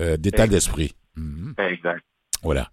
Euh, d'état d'esprit. Mhm. Exact. Voilà.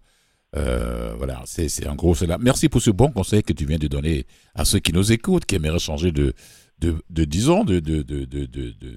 Euh, voilà, c'est en gros cela. Merci pour ce bon conseil que tu viens de donner à ceux qui nous écoutent, qui aimeraient changer de, de, de disons, de, de, de, de,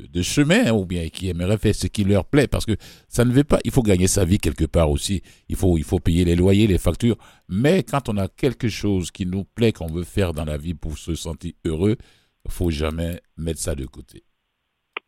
de chemin, hein, ou bien qui aimeraient faire ce qui leur plaît, parce que ça ne veut pas, il faut gagner sa vie quelque part aussi, il faut, il faut payer les loyers, les factures, mais quand on a quelque chose qui nous plaît, qu'on veut faire dans la vie pour se sentir heureux, il faut jamais mettre ça de côté.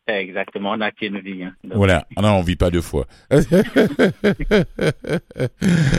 Exactement, on n'a qu'une vie. Hein, voilà, ah non, on vit pas deux fois.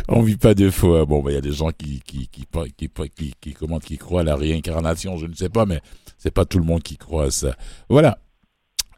on vit pas deux fois. Bon, ben, il y a des gens qui qui qui qui, qui, qui, comment, qui croient à la réincarnation, je ne sais pas, mais c'est pas tout le monde qui croit à ça. Voilà.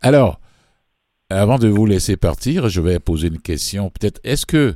Alors, avant de vous laisser partir, je vais poser une question. Peut-être, est-ce que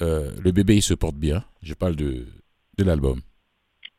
euh, le bébé il se porte bien? Je parle de de l'album.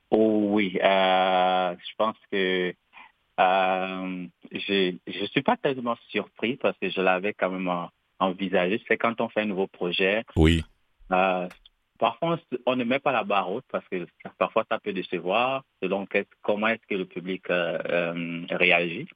Oh oui, euh, je pense que euh, je ne suis pas tellement surpris parce que je l'avais quand même envisagé. C'est quand on fait un nouveau projet. Oui. Euh, parfois, on ne met pas la barre haute parce que parfois, ça peut décevoir selon comment est-ce que le public euh, réagit.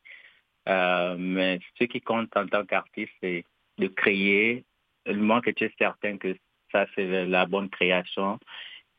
Mais ce qui compte en tant qu'artiste, c'est de créer. Le moment que tu es certain que ça, c'est la bonne création.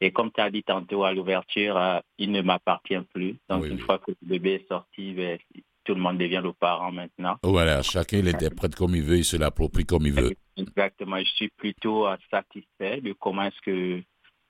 Et comme tu as dit tantôt à l'ouverture, euh, il ne m'appartient plus. Donc, Oui, une oui. fois que le bébé est sorti, ben, tout le monde devient le parent maintenant. Voilà, chacun l'interprète comme il veut, il se l'approprie comme il veut. Exactement. Je suis plutôt euh, satisfait de comment est-ce que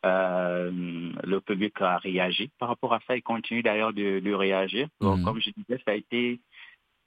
euh, le public a réagi par rapport à ça. Il continue d'ailleurs de, de réagir. Donc, Mhm. comme je disais, ça a été,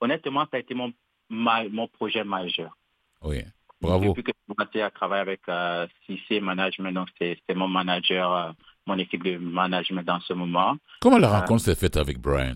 honnêtement, ça a été mon, ma- mon projet majeur. Oui, bravo. Depuis que j'ai commencé à travailler avec euh, CC Management, donc c'est mon manager, euh, mon équipe de management dans ce moment. Comment la rencontre s'est faite avec Brian?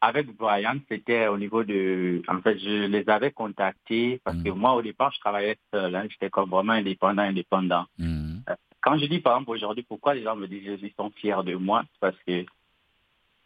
Avec Brian, c'était au niveau de... En fait, je les avais contactés parce que Mhm. moi, au départ, je travaillais seul. hein. J'étais comme vraiment indépendant, indépendant. Mhm. Quand je dis, par exemple, aujourd'hui, pourquoi les gens me disent qu'ils sont fiers de moi, c'est parce que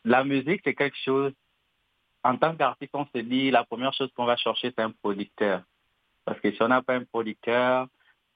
la musique, c'est quelque chose... En tant qu'artiste, on se dit, la première chose qu'on va chercher, c'est un producteur. Parce que si on n'a pas un producteur,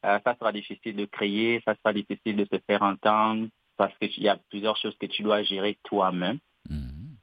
euh, ça sera difficile de créer, ça sera difficile de se faire entendre, parce qu'il y a plusieurs choses que tu dois gérer toi-même. Mhm.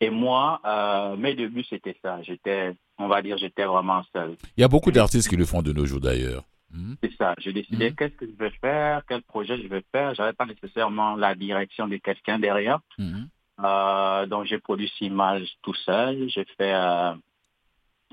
Et moi, euh, mes débuts, c'était ça. J'étais, on va dire, j'étais vraiment seul. Il y a beaucoup d'artistes qui le font de nos jours d'ailleurs. Mhm. C'est ça. Je décidais Mhm. qu'est-ce que je vais faire, quel projet je vais faire? J'avais pas nécessairement la direction de quelqu'un derrière. Euh, donc, j'ai produit six images tout seul. J'ai fait...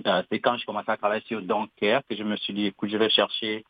euh, c'est quand je commençais à travailler sur Don't Care que je me suis dit, écoute, je vais chercher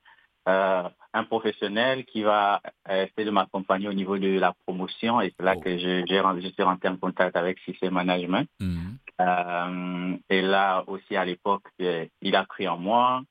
euh, un professionnel qui va euh, essayer de m'accompagner au niveau de la promotion. Et c'est là Oh. que je- je suis rentré en contact avec CC Management. Mhm. Euh, et là aussi à l'époque, il a cru en moi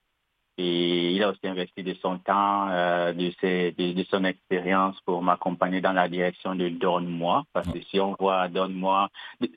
et il a aussi investi de son temps, euh, de, ses- de, de son expérience pour m'accompagner dans la direction de Donne-moi. Parce que si on voit Donne-moi,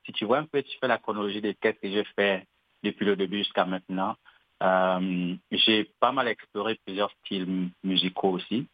si tu vois un peu, tu fais la chronologie de qu'est-ce que j'ai fait depuis le début jusqu'à maintenant. Euh, j'ai pas mal exploré plusieurs styles musicaux aussi.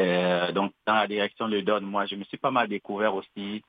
Euh, donc, dans la direction de Donne-moi, je me suis pas mal découvert aussi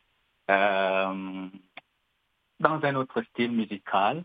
euh, dans un autre style musical.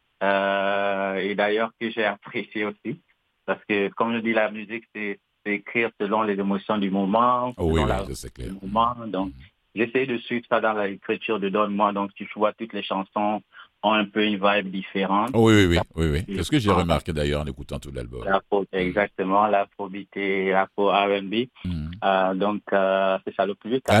Et d'ailleurs, que j'ai apprécié aussi. Parce que, comme je dis, la musique, c'est écrire selon les émotions du moment, Oh oui, c'est clair. moment. Donc, j'essaie de suivre ça dans l'écriture de Donne-moi. Donc, tu vois, toutes les chansons ont un peu une vibe différente. Oh, oui, oui, oui, oui, oui. C'est ce que j'ai remarqué d'ailleurs en écoutant tout l'album. Exactement, l'afrobeat et l'afro R&B. Mhm. Euh, donc, euh, c'est ça le public. Ah,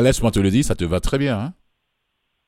laisse-moi te le dire, ça te va très bien. Hein?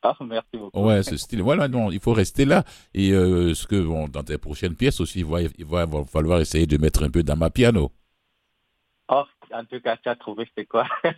Ah, merci beaucoup. Ouais, ce style. Voilà, non, il faut rester là. Et euh, ce que bon, dans tes prochaines pièces aussi, il va, il va falloir essayer de mettre un peu dans ma piano. Oh, en tout cas, tu as trouvé c'est quoi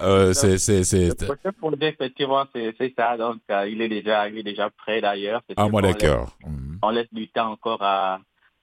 Euh, c'est, c'est, Le c'est... prochain projet, effectivement, c'est c'est ça. Donc, euh, il, est déjà, il est déjà prêt d'ailleurs. Ah, moi, d'accord. Mhm. On laisse du temps encore à,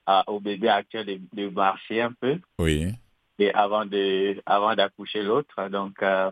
à- au bébé actuel de, de marcher un peu Oui. et avant de avant d'accoucher l'autre. Donc, euh,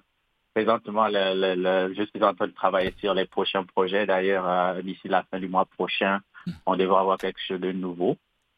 présentement, le, le- le- je suis en train de travailler sur les prochains projets. D'ailleurs, d'ici la fin du mois prochain, on devrait avoir quelque chose de nouveau.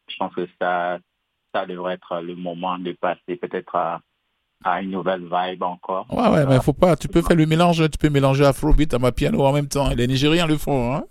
Je pense que ça, ça devrait être le moment de passer peut-être à, à une nouvelle vibe encore. Ouais, ouais, mais faut pas. Tu peux faire le mélange, tu peux mélanger Afrobeat à ma piano en même temps. Les Nigériens le font, hein.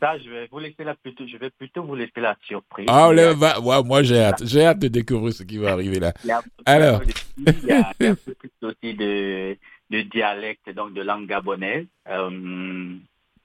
Ça, je vais vous laisser la plutôt, je vais plutôt vous laisser la surprise. Ah, là, va, ouais, moi, j'ai hâte. J'ai hâte de découvrir ce qui va arriver là. il y a un peu Alors. de- il y a, il y a un peu plus aussi de, de dialecte, donc de langue gabonaise. Euh,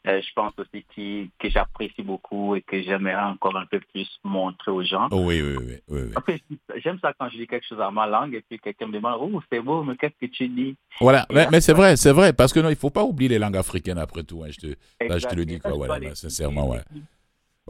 euh, je pense aussi qui, que j'apprécie beaucoup et que j'aimerais encore un peu plus montrer aux gens. Oh, oui, oui, oui, J'aime ça quand je dis quelque chose en ma langue et puis quelqu'un me demande Oh, c'est beau, mais qu'est-ce que tu dis? Voilà, mais, c'est vrai, c'est vrai, parce que non, il faut pas oublier les langues africaines après tout. hein, je te, Là, je te le dis, quoi, voilà, sincèrement, ouais.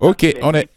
Ok, on est.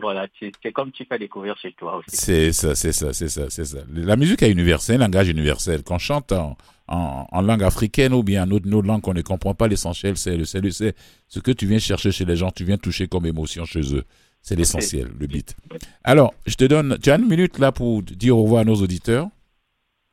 Voilà, c'est comme tu fais découvrir chez toi aussi. C'est ça, c'est ça, c'est ça, c'est ça. La musique est universelle, un langage universel. Qu'on chante en, en, en langue africaine ou bien en autre, une autre langue qu'on ne comprend pas, l'essentiel, c'est le, c'est ce que tu viens chercher chez les gens, tu viens toucher comme émotion chez eux. C'est l'essentiel, le beat. Alors, je te donne, tu as une minute là pour dire au revoir à nos auditeurs?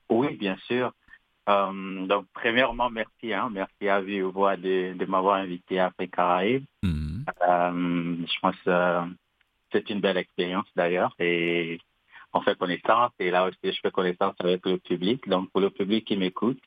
Oui, bien sûr. Euh, donc, premièrement, merci. Hein, merci à Vie aux Voix de, de m'avoir invité à Afrique Caraïbes. Mhm. Euh, je pense que c'est une belle expérience d'ailleurs et on fait connaissance et là aussi je fais connaissance avec le public. Donc pour le public qui m'écoute,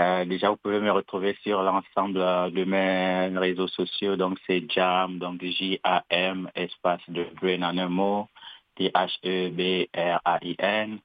euh, déjà vous pouvez me retrouver sur l'ensemble euh, de mes réseaux sociaux. Donc c'est Jam, donc J-A-M, espace de Brain en un mot, T-H-E-B-R-A-I-N,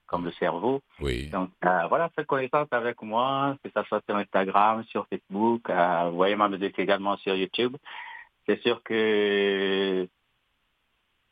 comme le cerveau. Oui. Donc euh, voilà, faites connaissance avec moi, que ça soit sur Instagram, sur Facebook. Euh, vous voyez ma musique également sur YouTube. C'est sûr que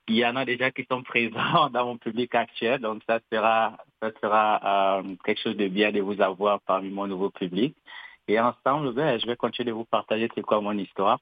il y en a déjà qui sont présents dans mon public actuel, donc ça sera, ça sera euh, quelque chose de bien de vous avoir parmi mon nouveau public. Et ensemble, ben, je vais continuer de vous partager c'est quoi mon histoire.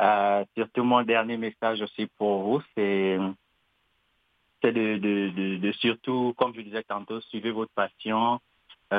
Euh, surtout mon dernier message aussi pour vous, c'est de, de, surtout, comme je disais tantôt, suivez votre passion,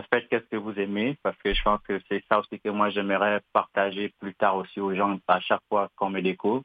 faites ce que vous aimez, parce que je pense que c'est ça aussi que moi j'aimerais partager plus tard aussi aux gens à chaque fois qu'on me découvre.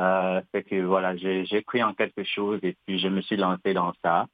Euh, c'est que voilà, j'ai cru en quelque chose et puis je me suis lancé dans ça.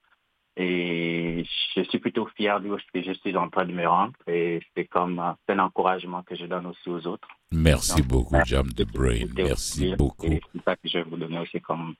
Et je suis plutôt fier de ce que je suis en train de me rendre. Et c'est comme euh, un encouragement que je donne aussi aux autres. Merci beaucoup, Jam de Brain. Merci beaucoup. C'est ça que je vais vous donner aussi comme,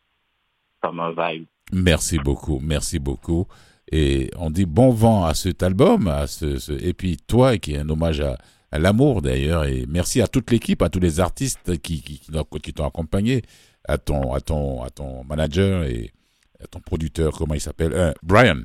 comme un vibe. Merci beaucoup, merci beaucoup. Et on dit bon vent à cet album, à ce, et puis toi, qui est un hommage à, à l'amour d'ailleurs, et merci à toute l'équipe, à tous les artistes qui, qui, qui t'ont accompagné, à ton, à, ton, à ton manager et à ton producteur, comment il s'appelle euh, Brian.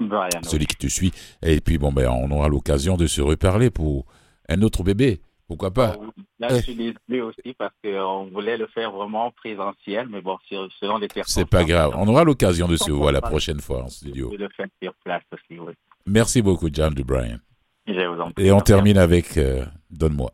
Brian. Celui qui te suit. Et puis bon, ben, on aura l'occasion de se reparler pour un autre bébé. Pourquoi pas? Ah Là, je suis désolé aussi parce qu'on voulait le faire vraiment présentiel, mais bon, selon les personnes. C'est pas grave. On aura l'occasion de se voir la prochaine fois en studio. De le faire sur place aussi, oui. Merci beaucoup, John de Brian. Je vous en prie. Et on termine avec euh, Donne-moi.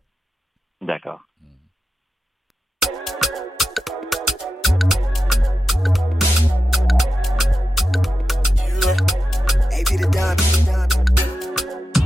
D'accord.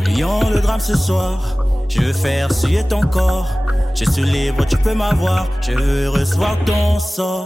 Oublions le drame ce soir. Je veux faire suer ton corps. Je suis libre, tu peux m'avoir. Je veux recevoir ton sort.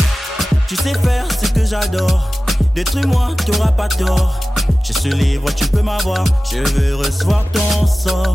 Tu sais faire ce que j'adore. Détruis-moi, t'auras pas tort. Je suis libre, tu peux m'avoir. Je veux recevoir ton sort.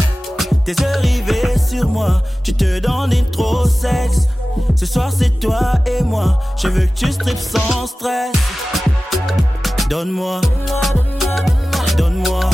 Tes yeux rivés sur moi, tu te donnes une trop sexe. Ce soir c'est toi et moi. Je veux que tu strips sans stress. Donne-moi, donne-moi, donne-moi,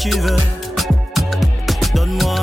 tu veux. Donne-moi,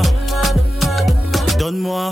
donne-moi,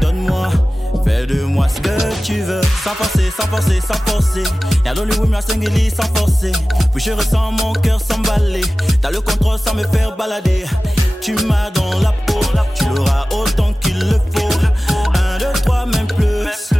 donne-moi, fais de moi ce que tu veux. Sans forcer, sans forcer, sans forcer. Y'a l'Hollywood, ma singulier sans forcer. Puis je ressens mon cœur s'emballer. T'as le contrôle sans me faire balader. Tu m'as dans la peau, tu l'auras autant qu'il le faut. Un, deux, trois, même plus.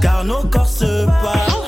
Car nos corps se parlent.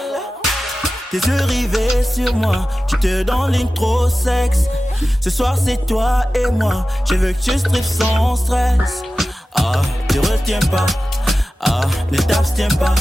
Tes yeux rivés sur moi, tu te une trop sexe. Ce soir c'est toi et moi, je veux que tu strips sans stress. Ah, tu retiens pas, ah, ne t'abstiens pas.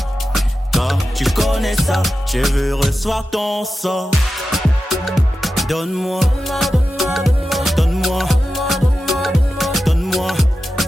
Toi, tu connais ça, je veux recevoir ton sort. Donne-moi, donne-moi, donne-moi,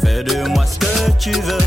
fais de moi ce que tu veux.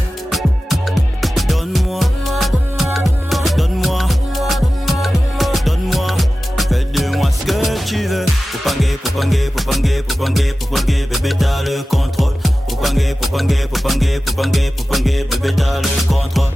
Poupangue, poupangue, poupangue, poupangue, bébé t'as le contrôle. Poupangue, poupangue, poupangue, poupangue, poupangue, bébé t'as le contrôle.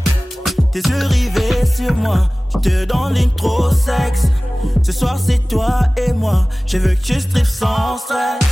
Tes yeux rivés sur moi, tu te donnes une trop sexe. Ce soir c'est toi et moi, je veux que tu strips sans stress.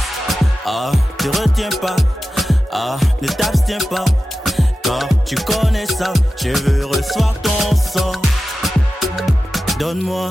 Ah, tu retiens pas, ah, ne t'abstiens pas. Toi, tu connais ça, je veux recevoir ton. Donne-moi, donne-moi,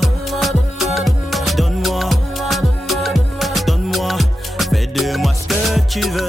veux.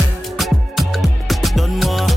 Donne-moi,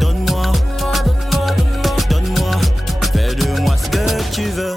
donne-moi, donne-moi, fais de moi ce que tu veux.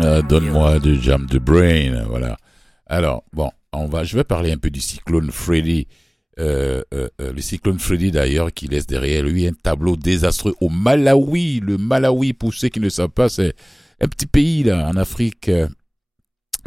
Euh, Donne-moi de Jam de Brain, voilà. Alors, bon, on va, je vais parler un peu du cyclone Freddy. Euh, euh, le cyclone Freddy d'ailleurs qui laisse derrière lui un tableau désastreux au Malawi. Le Malawi, pour ceux qui ne savent pas, c'est un petit pays là en Afrique,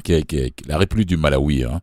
qui la République du Malawi. Hein.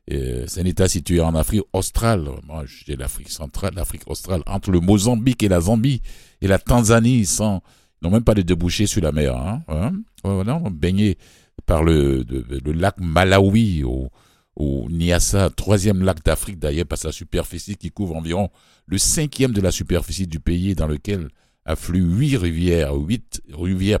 C'est un État situé en Afrique australe. Moi, dis l'Afrique centrale, l'Afrique australe, entre le Mozambique et la Zambie et la Tanzanie. Sont, ils n'ont même pas de débouchés sur la mer. Hein. Hein. Baigné par le, lac Malawi au, au Niassa, troisième lac d'Afrique d'ailleurs, par sa superficie qui couvre environ le cinquième de la superficie du pays dans lequel affluent huit rivières, huit rivières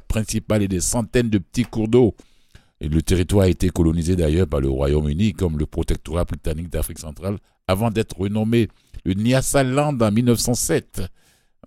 principales et des centaines de petits cours d'eau. Le territoire a été colonisé d'ailleurs par le Royaume-Uni comme le protectorat britannique d'Afrique centrale avant d'être renommé le Nyassa Land en 1907.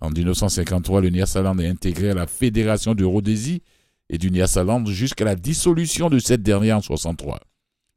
En 1953, le Nyasaland est intégré à la Fédération de Rhodésie et du Nyasaland jusqu'à la dissolution de cette dernière en 63.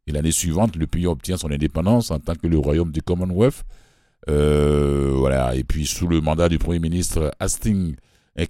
Et l'année suivante, le pays obtient son indépendance en tant que le royaume du Commonwealth. Euh, voilà. Et puis, sous le mandat du Premier ministre Hastings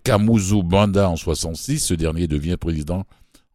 Kamuzu Banda en 66, ce dernier devient président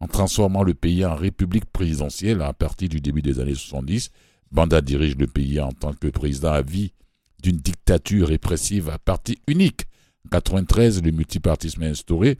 en transformant le pays en république présidentielle à partir du début des années 70. Banda dirige le pays en tant que président à vie d'une dictature répressive à parti unique. En 93, le multipartisme est instauré.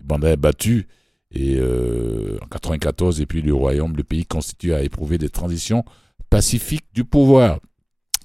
Banda est battu et euh, en 94 et puis le royaume, le pays constitue à éprouver des transitions pacifiques du pouvoir.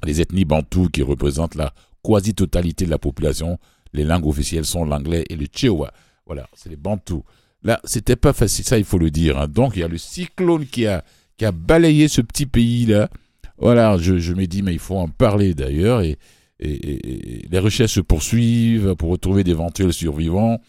Les ethnies bantoues qui représentent la quasi-totalité de la population, les langues officielles sont l'anglais et le tchewa. Voilà, c'est les bantous. Là, c'était pas facile, ça il faut le dire. Hein. Donc il y a le cyclone qui a, qui a balayé ce petit pays-là. Voilà, je, je me dis, mais il faut en parler d'ailleurs. Et, et, les recherches se poursuivent pour retrouver d'éventuels survivants.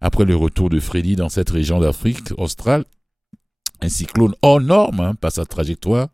Après le retour de Freddy dans cette région d'Afrique australe, un cyclone hors norme hein, passe sa trajectoire.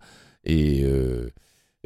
Et, euh,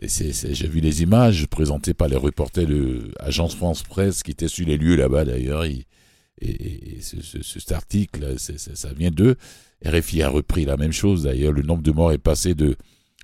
j'ai vu les images présentées par les reporters de Agence France Presse qui étaient sur les lieux là-bas d'ailleurs. Et, et, ce, cet article, ça vient d'eux. RFI a repris la même chose d'ailleurs. Le nombre de morts est passé de,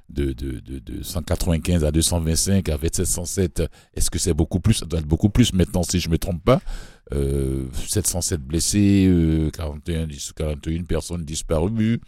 de, de, de, 195 à 225 avec 707. Est-ce que c'est beaucoup plus? Ça doit être beaucoup plus maintenant si je ne me trompe pas. Euh, 707 blessés, euh, 41, 41 personnes disparues.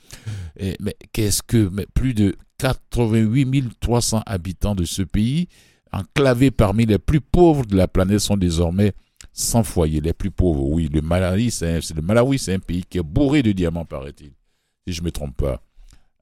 Mais qu'est-ce que mais plus de 88 300 habitants de ce pays, enclavés parmi les plus pauvres de la planète, sont désormais sans foyer, les plus pauvres. Oui, le Malawi, c'est le Malawi, c'est un pays qui est bourré de diamants, paraît-il, si je ne me trompe pas.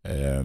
Euh,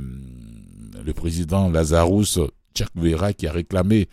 le président Lazarus Tchakvera qui a réclamé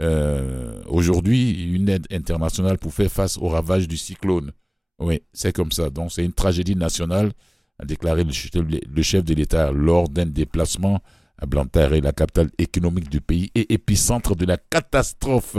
euh, aujourd'hui une aide internationale pour faire face aux ravages du cyclone. Oui, c'est comme ça. Donc c'est une tragédie nationale, a déclaré le chef de l'État lors d'un déplacement à Blantyre, la capitale économique du pays et épicentre de la catastrophe.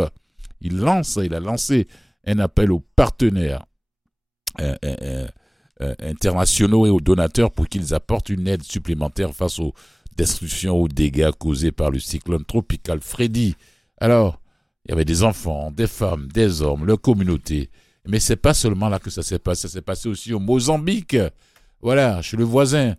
Il lance, il a lancé un appel aux partenaires euh, euh, euh, internationaux et aux donateurs pour qu'ils apportent une aide supplémentaire face aux destructions, aux dégâts causés par le cyclone tropical Freddy. Alors, il y avait des enfants, des femmes, des hommes, leur communauté. Mais c'est pas seulement là que ça s'est passé, ça s'est passé aussi au Mozambique. Voilà, chez le voisin.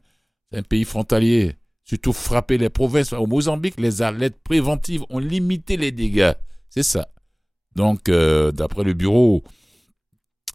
C'est un pays frontalier. Surtout frapper les provinces. Au Mozambique, les alertes préventives ont limité les dégâts. C'est ça. Donc, euh, d'après le Bureau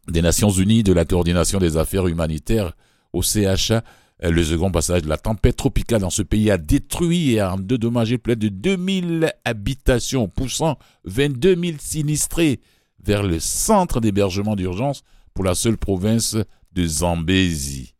des Nations Unies de la coordination des affaires humanitaires au CHA, euh, le second passage de la tempête tropicale dans ce pays a détruit et a endommagé près de 2000 habitations, poussant 22 000 sinistrés vers le centre d'hébergement d'urgence pour la seule province de Zambézie.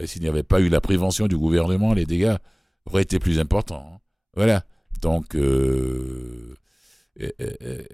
Euh, s'il n'y avait pas eu la prévention du gouvernement, les dégâts auraient été plus importants. Hein. Voilà. Donc,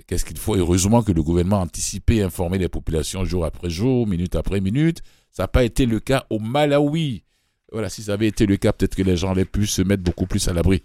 qu'est-ce qu'il faut? Heureusement que le gouvernement a anticipé et informé les populations jour après jour, minute après minute. Ça n'a pas été le cas au Malawi. Voilà, si ça avait été le cas, peut-être que les gens auraient pu se mettre beaucoup plus à l'abri.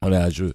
Voilà, je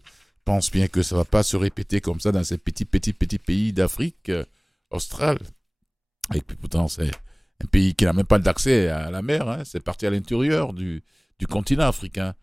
pense bien que ça ne va pas se répéter comme ça dans ces petits, petits, petits pays d'Afrique euh, australe. Et puis pourtant, c'est un pays qui n'a même pas d'accès à la mer. Hein. C'est parti à l'intérieur du, du continent africain.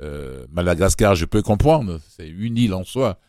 Euh, Madagascar, je peux comprendre, c'est une île en soi.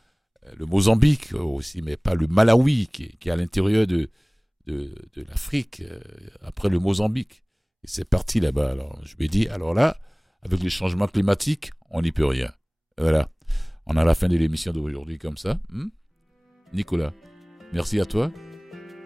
Euh, le Mozambique aussi, mais pas le Malawi qui, est à l'intérieur de, de, l'Afrique, euh, après le Mozambique. Et c'est parti là-bas. Alors je me dis, alors là, avec les changements climatiques, on n'y peut rien. Voilà. On a la fin de l'émission d'aujourd'hui comme ça. Hmm? Nicolas, merci à toi.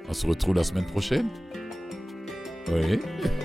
On se retrouve la semaine prochaine. Oui,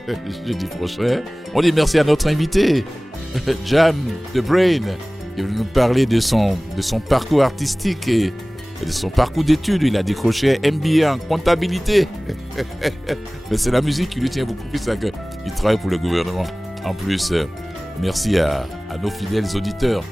jeudi prochain. On dit merci à notre invité, Jam The Brain. Il va nous parler de son, de son parcours artistique et, de son parcours d'études. Il a décroché MBA en comptabilité. Mais c'est la musique qui lui tient beaucoup plus à cœur. Il travaille pour le gouvernement. En plus, euh, merci à, à nos fidèles auditeurs.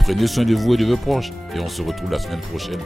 Prenez soin de vous et de vos proches. Et on se retrouve la semaine prochaine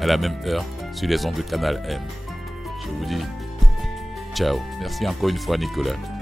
à la même heure sur les ondes de Canal M. Je vous dis ciao. Merci encore une fois, Nicolas.